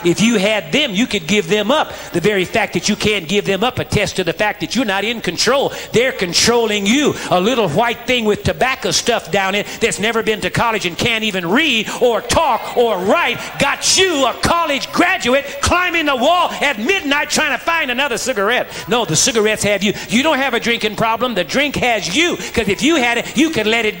If you had them, you could give them up. The very fact that you can't give them up attests to the fact that you're not in control. They're controlling you. A little white thing with tobacco stuff down it that's never been to college and can't even read or talk or write got you, a college graduate, climbing the wall at midnight trying to find another cigarette. No, the cigarettes have you. You don't have a drinking problem. The drink has you. Because if you had it, you could let it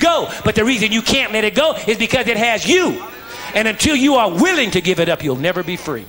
go. But the reason you can't let it go is because it has you. And until you are willing to give it up, you'll never be free.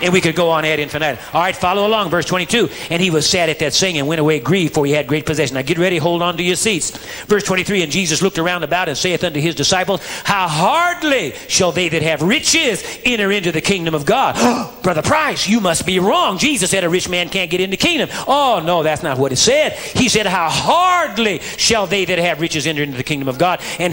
And we could go on ad infinitum. All right, follow along, verse 22. And he was sad at that saying and went away grieved, for he had great possession. Now get ready, hold on to your seats. Verse 23 And Jesus looked around about and saith unto his disciples, How hardly shall they that have riches enter into the kingdom of God? Brother Price, you must be wrong. Jesus said a rich man can't get in the kingdom. Oh, no, that's not what it said. He said, How hardly shall they that have riches enter into the kingdom of God? And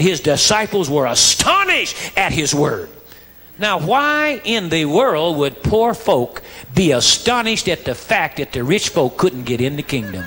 his disciples were astonished at his word. Now, why in the world would poor folk be astonished at the fact that the rich folk couldn't get in the kingdom?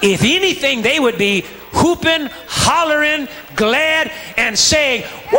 If anything, they would be whooping, hollering, glad, and saying, Woo,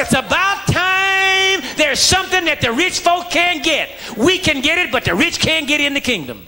it's about time. There's something that the rich folk can't get. We can get it, but the rich can't get in the kingdom.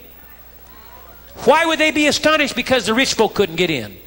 Why would they be astonished? Because the rich folk couldn't get in.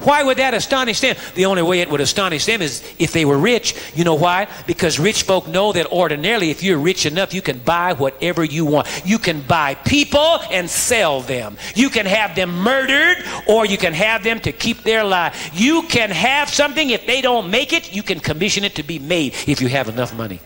Why would that astonish them? The only way it would astonish them is if they were rich. You know why? Because rich folk know that ordinarily, if you're rich enough, you can buy whatever you want. You can buy people and sell them. You can have them murdered or you can have them to keep their life. You can have something, if they don't make it, you can commission it to be made if you have enough money.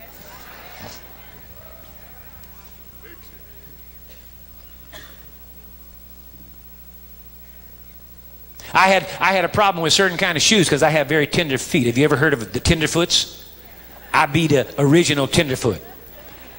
I had, I had a problem with certain kind of shoes because I have very tender feet. Have you ever heard of the tenderfoots? I be the original tenderfoot.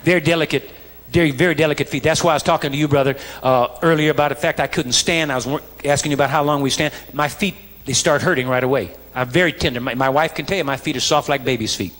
Very delicate, very, very delicate feet. That's why I was talking to you, brother, uh, earlier about the fact I couldn't stand. I was asking you about how long we stand. My feet, they start hurting right away. I'm very tender. My, my wife can tell you my feet are soft like baby's feet.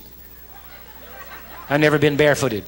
I've never been barefooted.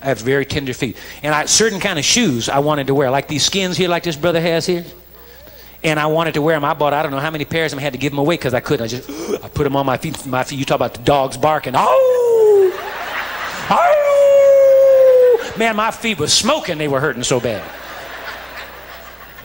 I have very tender feet. And I, certain kind of shoes I wanted to wear, like these skins here, like this brother has here and I wanted to wear them. I bought I don't know how many pairs them. I had to give them away because I couldn't. I just I put them on my feet. My feet. You talk about the dogs barking. Oh, oh, man, my feet were smoking. They were hurting so bad.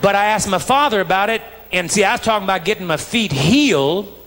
But I asked my father about it, and see, I was talking about getting my feet healed.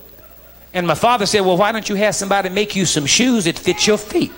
And my father said, Well, why don't you have somebody make you some shoes that fit your feet?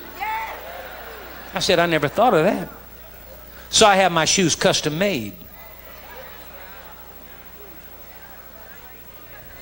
I said, I never thought of that. So I have my shoes custom made.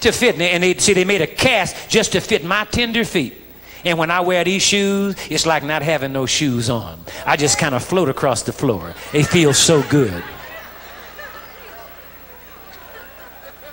To fit. And they see they made a cast just to fit my tender feet. And when I wear these shoes, it's like not having no shoes on. I just kind of float across the floor. It feels so good.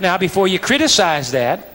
Now, before you criticize that,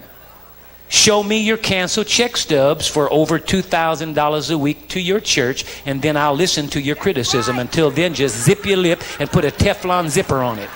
show me your canceled check stubs for over $2,000 a week to your church, and then I'll listen to your criticism. Until then, just zip your lip and put a Teflon zipper on it.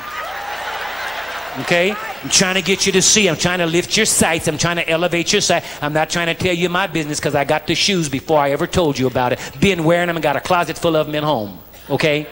Okay? I'm trying to get you to see. I'm trying to lift your sights. I'm trying to elevate your sight. I'm not trying to tell you my business because I got the shoes before I ever told you about it. Been wearing them and got a closet full of them at home. Okay?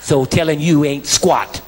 So telling you ain't squat.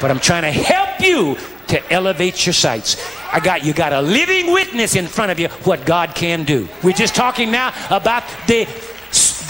But I'm trying to help you to elevate your sights. I got you got a living witness in front of you what God can do. We're just talking now about the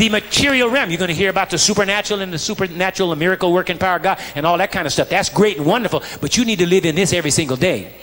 the material realm. You're going to hear about the supernatural and the supernatural, the miracle working power of God and all that kind of stuff. That's great and wonderful, but you need to live in this every single day.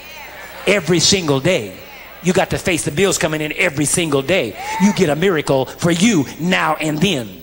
Every single day. You got to face the bills coming in every single day. You get a miracle for you now and then.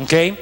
Okay?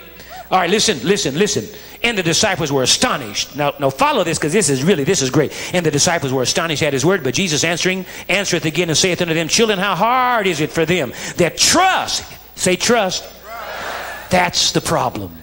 All right, listen, listen, listen. And the disciples were astonished. Now, now follow this because this is really, this is great. And the disciples were astonished at his word. But Jesus answering, answereth again and saith unto them, Children, how hard is it for them that trust, say trust. trust. That's the problem.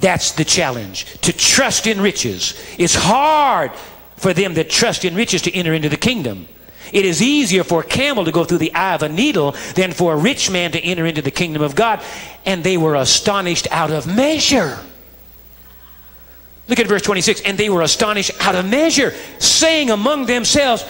That's the challenge. To trust in riches. It's hard for them that trust in riches to enter into the kingdom. It is easier for a camel to go through the eye of a needle than for a rich man to enter into the kingdom of God. And they were astonished out of measure. Look at verse 26. And they were astonished out of measure, saying among themselves,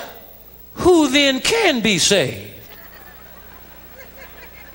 Who then can be saved?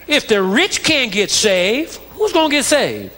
If the rich can't get saved, who's going to get saved?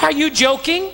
Are you joking?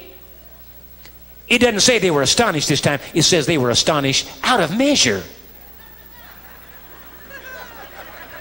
It doesn't say they were astonished this time. It says they were astonished out of measure.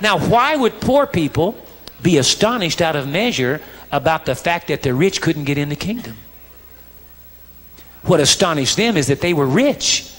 Now, why would poor people be astonished out of measure about the fact that the rich couldn't get in the kingdom? What astonished them is that they were rich.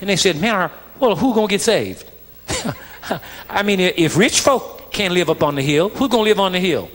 And they said, man, well, who going to get saved? I mean, if rich folk can't live up on the hill, who's going to live on the hill?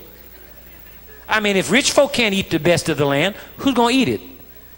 I mean, if rich folk can't eat the best of the land, who's going to eat it?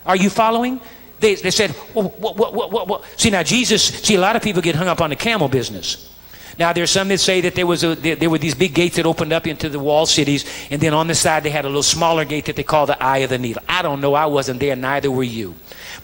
Are you following? They, they said, what, what, what, what, See, now Jesus, see, a lot of people get hung up on the camel business. Now, there's some that say that there, was a, there, were these big gates that opened up into the wall cities, and then on the side they had a little smaller gate that they call the Eye of the Needle. I don't know. I wasn't there. Neither were you.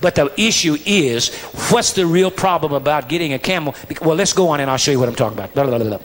But the issue is, what's the real problem about getting a camel? Well, let's go on and I'll show you what I'm talking about. Blah, blah, blah,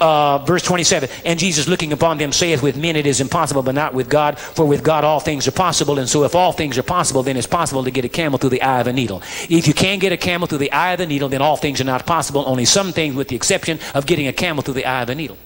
uh, verse 27 and jesus looking upon them saith with men it is impossible but not with god for with god all things are possible and so if all things are possible then it's possible to get a camel through the eye of a needle. If you can't get a camel through the eye of the needle then all things are not possible only some things with the exception of getting a camel through the eye of a needle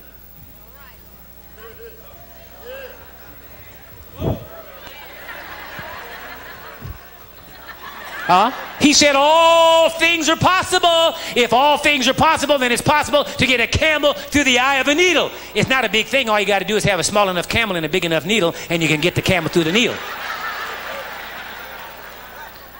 Huh? He said all things are possible. If all things are possible, then it's possible to get a camel through the eye of a needle. It's not a big thing. All you got to do is have a small enough camel and a big enough needle, and you can get the camel through the needle.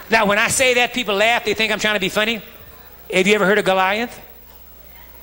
Now, when I say that, people laugh. They think I'm trying to be funny. Have you ever heard of Goliath?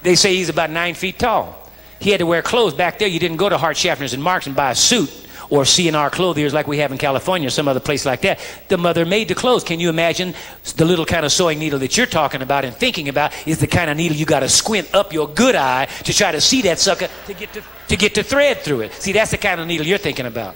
They say he's about nine feet tall. He had to wear clothes back there. You didn't go to Hart Schaffner's and Marx and buy a suit or C&R clothiers like we have in California or some other place like that. The mother made the clothes. Can you imagine the little kind of sewing needle that you're talking about and thinking about is the kind of needle you got to squint up your good eye to try to see that sucker to get to, to get the thread through it. See, that's the kind of needle you're thinking about.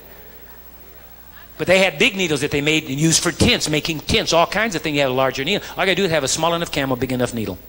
But they had big needles that they made and used for tents, making tents, all kinds of things. You have a larger needle. All you got to do is have a small enough camel, big enough needle.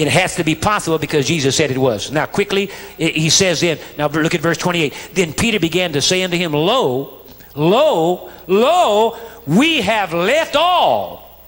It has to be possible because Jesus said it was. Now, quickly, he says then, now look at verse 28. Then Peter began to say unto him, Lo, lo, lo, we have left all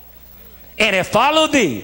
and have followed thee.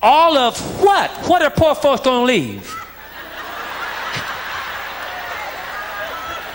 All of what? What are poor folks going to leave?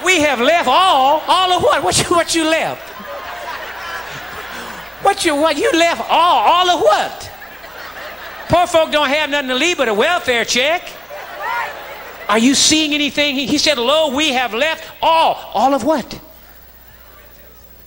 we have left all. All of what? What you, what you left? What you what? You left all. All of what? Poor folk don't have nothing to leave but a welfare check. Are you seeing anything? He, said, Lo, we have left all. All of what?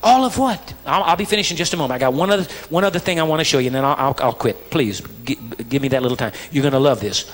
All of what? I'll, I'll, be finishing in just a moment. I got one other, one other thing I want to show you, and then I'll, I'll, I'll quit. Please, give me that little time. You're going to love this.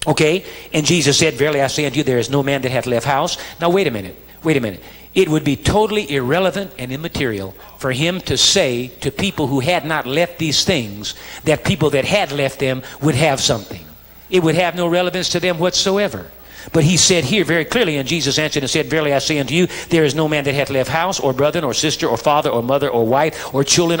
Okay? And Jesus said, Verily I say unto you, there is no man that hath left house. Now, wait a minute. Wait a minute it would be totally irrelevant and immaterial for him to say to people who had not left these things that people that had left them would have something. It would have no relevance to them whatsoever. But he said here very clearly, and Jesus answered and said, Verily I say unto you, there is no man that hath left house, or brother, or sister, or father, or mother, or wife, or children,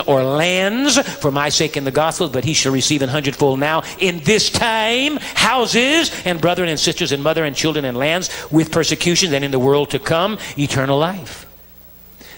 or lands for my sake in the gospel, but he shall receive an hundredfold now in this time houses, and brethren, and sisters, and mother, and children, and lands with persecutions, and in the world to come eternal life.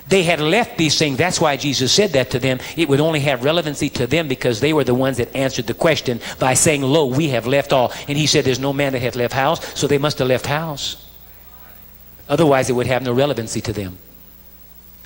They had left these things. That's why Jesus said that to them. It would only have relevancy to them because they were the ones that answered the question by saying, Lo, we have left all. And he said, There's no man that hath left house, so they must have left house. Otherwise, it would have no relevancy to them.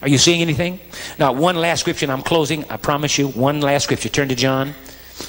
Are you seeing anything? Now, one last scripture, I'm closing. I promise you, one last scripture. Turn to John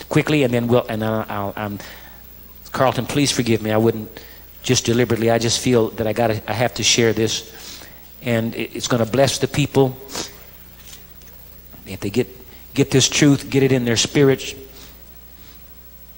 quickly, and then we'll. And I'll, I'll um, Carlton, please forgive me. I wouldn't just deliberately. I just feel that I got. I have to share this and it's going to bless the people. If they get, get this truth, get it in their spirits,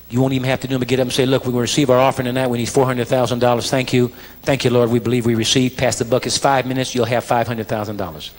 you won't even have to do them. Get up and say, look, we're going to receive our offering tonight. We need $400,000. Thank you. Thank you, Lord. We believe we received. Pass the buckets five minutes, you'll have $500,000.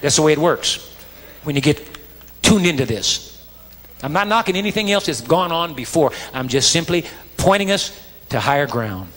That's the way it works when you get tuned into this. I'm not knocking anything else that's gone on before. I'm just simply pointing us to higher ground.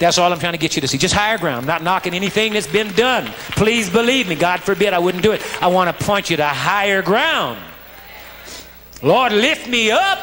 That's all I'm trying to get you to see. Just higher ground. I'm not knocking anything that's been done. Please believe me. God forbid I wouldn't do it. I want to point you to higher ground. Lord, lift me up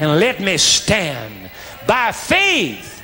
and let me stand by faith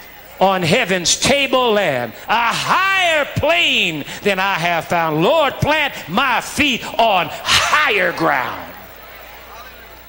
on heaven's tableland, a higher plane than I have found. Lord, plant my feet on higher ground.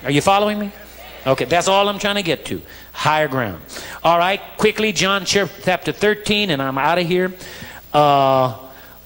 Are you following me? Okay, that's all I'm trying to get to. Higher ground. All right, quickly, John chapter 13, and I'm out of here. Uh,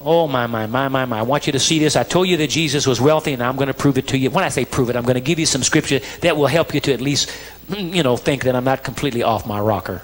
oh, my, my, my, my, my. I want you to see this. I told you that Jesus was wealthy, and I'm going to prove it to you. When I say prove it, I'm going to give you some scripture that will help you to at least, you know, think that I'm not completely off my rocker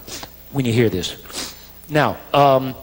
when you hear this. Now, um,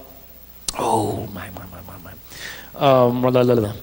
oh, my, my, my, my, my. Um.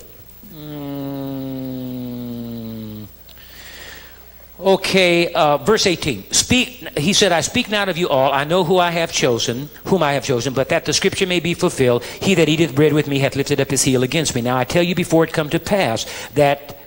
Okay, uh, verse 18. Speak, he said, I speak not of you all. I know who I have chosen, whom I have chosen, but that the scripture may be fulfilled. He that eateth bread with me hath lifted up his heel against me. Now I tell you before it come to pass that,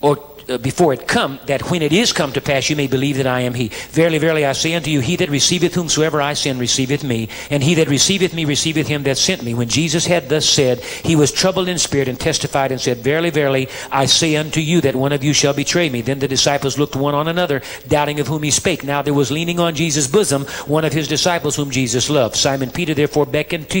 or uh, before it come, that when it is come to pass, you may believe that I am He. Verily, verily, I say unto you, He that receiveth whomsoever I send receiveth me, and he that receiveth me receiveth him that sent me. When Jesus had thus said, he was troubled in spirit and testified and said, Verily, verily, I say unto you that one of you shall betray me. Then the disciples looked one on another, doubting of whom he spake. Now there was leaning on Jesus' bosom one of his disciples whom Jesus loved. Simon Peter therefore beckoned to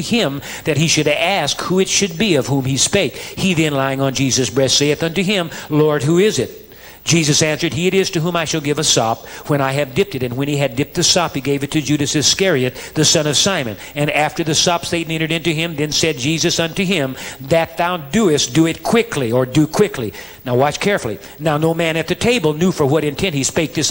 him that he should ask who it should be of whom he spake. He then lying on Jesus' breast saith unto him, Lord, who is it? Jesus answered, He it is to whom I shall give a sop when I have dipped it. And when he had dipped the sop, he gave it to Judas Iscariot, the son of Simon. And after the sop Satan entered into him, then said Jesus unto him, That thou doest, do it quickly, or do quickly. Now watch carefully. Now no man at the table knew for what intent he spake this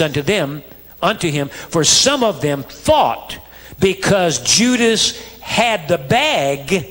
unto them, unto him, for some of them thought, because Judas had the bag,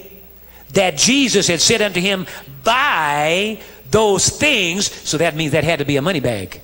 that Jesus had said unto him, Buy those things, so that means that had to be a money bag.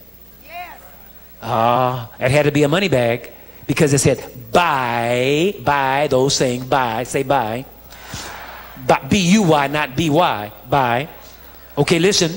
Ah, it had to be a money bag because it said buy, buy those things, buy, say buy. But B-U-Y, not B-Y, buy. Okay, listen.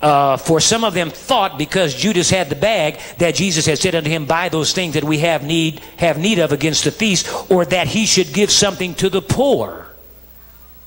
Uh, for some of them thought because Judas had the bag that Jesus had said unto him, buy those things that we have need, have need of against the feast, or that he should give something to the poor.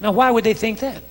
Now, why would they think that?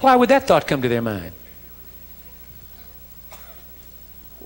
Why would that thought come to their mind?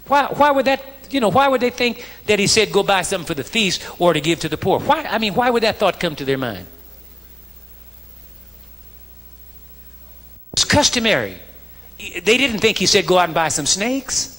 Why, why would that, you know, why would they think that he said go buy something for the feast or to give to the poor? Why, I mean, why would that thought come to their mind? It's customary. They didn't think he said go out and buy some snakes.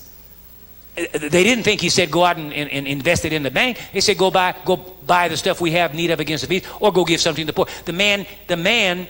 They didn't think he said go out and, and, and invest it in the bank. He said go buy, go buy the stuff we have need of against the feast or go give something to the poor. The man, the man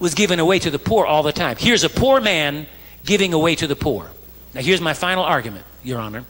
was given away to the poor all the time. Here's a poor man giving away to the poor. Now, here's my final argument, Your Honor.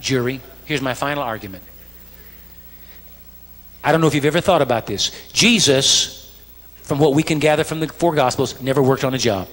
Jury, here's my final argument. I don't know if you've ever thought about this. Jesus, from what we can gather from the four Gospels, never worked on a job.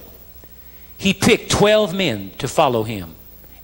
He picked 12 men to follow him,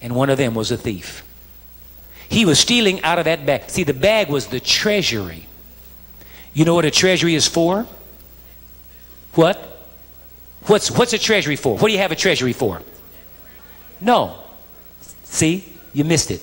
and one of them was a thief. He was stealing out of that bag. See, the bag was the treasury. You know what a treasury is for? What? What's, what's a treasury for? What do you have a treasury for? No. See? You missed it.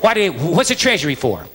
Why you, what's a treasury for?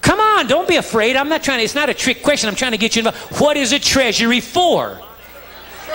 Come on, don't be afraid. I'm not trying to, it's not a trick question. I'm trying to get you involved. What is a treasury for?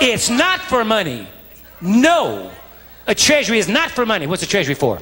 It's not for money. No. A treasury is not for money. What's a treasury for?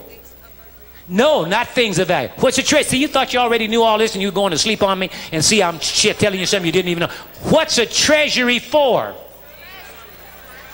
No, not things of value. What's a treasury? See, you thought you already knew all this and you were going to sleep on me and see I'm shit telling you something you didn't even know. What's a treasury for?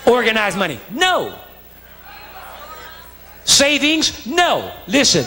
Organized money. No. Savings? No. Listen.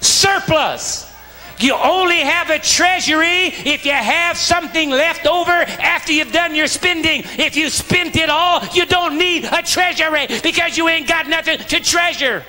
Surplus. You only have a treasury if you have something left over after you've done your spending. If you spent it all, you don't need a treasury because you ain't got nothing to treasure.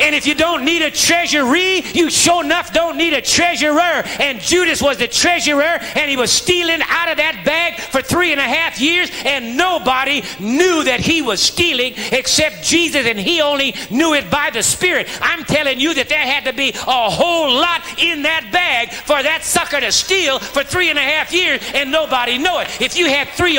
And if you don't need a treasury, you sure enough don't need a treasurer. And Judas was the treasurer, and he was stealing out of that bag for three and a half years, and nobody knew that he was stealing except Jesus, and he only knew it by the Spirit. I'm telling you that there had to be a whole lot in that bag for that sucker to steal for three and a half years, and nobody knew it. If you had three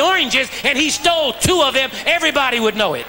oranges and he stole two of them, everybody would know it.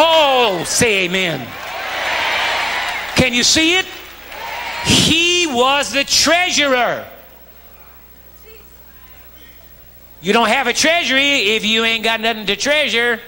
Oh, say amen. Can you see it? He was the treasurer. You don't have a treasury if you ain't got nothing to treasure.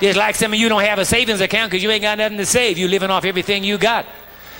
Just like some of you don't have a savings account because you ain't got nothing to save. You living off everything you got.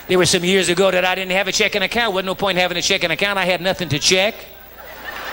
There were some years ago that I didn't have a checking account. Wasn't no point in having a checking account. I had nothing to check.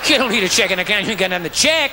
You don't need a checking account. You ain't got nothing to check.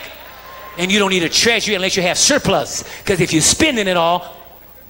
And you don't need a treasury unless you have surplus. Because if you're spending it all,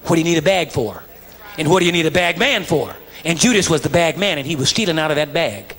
what do you need a bag for? And what do you need a bag man for? And Judas was the bag man, and he was stealing out of that bag.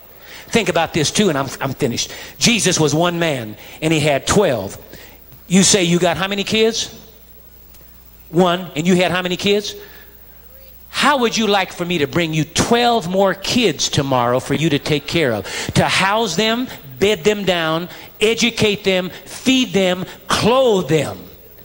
Think about this too, and I'm, I'm finished. Jesus was one man, and he had 12. You say you got how many kids? One. And you had how many kids? How would you like for me to bring you 12 more kids tomorrow for you to take care of? To house them, bed them down, educate them, feed them, clothe them.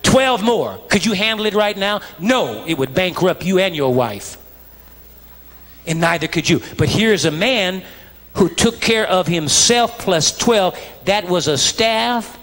12 more. Could you handle it right now? No, it would bankrupt you and your wife. And neither could you. But here's a man who took care of himself plus 12. That was a staff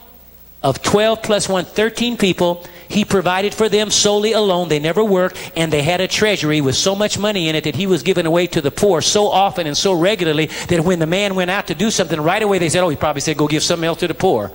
of 12 plus 1, 13 people. He provided for them solely alone. They never worked, and they had a treasury with so much money in it that he was giving away to the poor so often and so regularly that when the man went out to do something, right away they said, Oh, he probably said, Go give something else to the poor.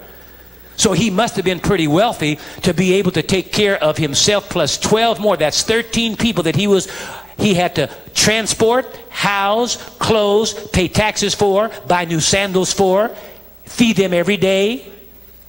So he must have been pretty wealthy to be able to take care of himself plus 12 more. That's 13 people that he was he had to transport, house, clothes, pay taxes for, buy new sandals for, feed them every day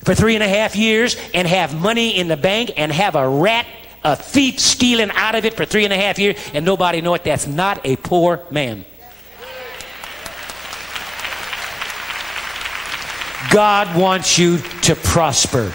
for three and a half years, and have money in the bank and have a rat, a thief stealing out of it for three and a half years, and nobody know it. That's not a poor man. God wants you to prosper.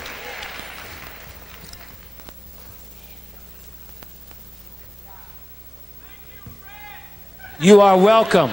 You are welcome.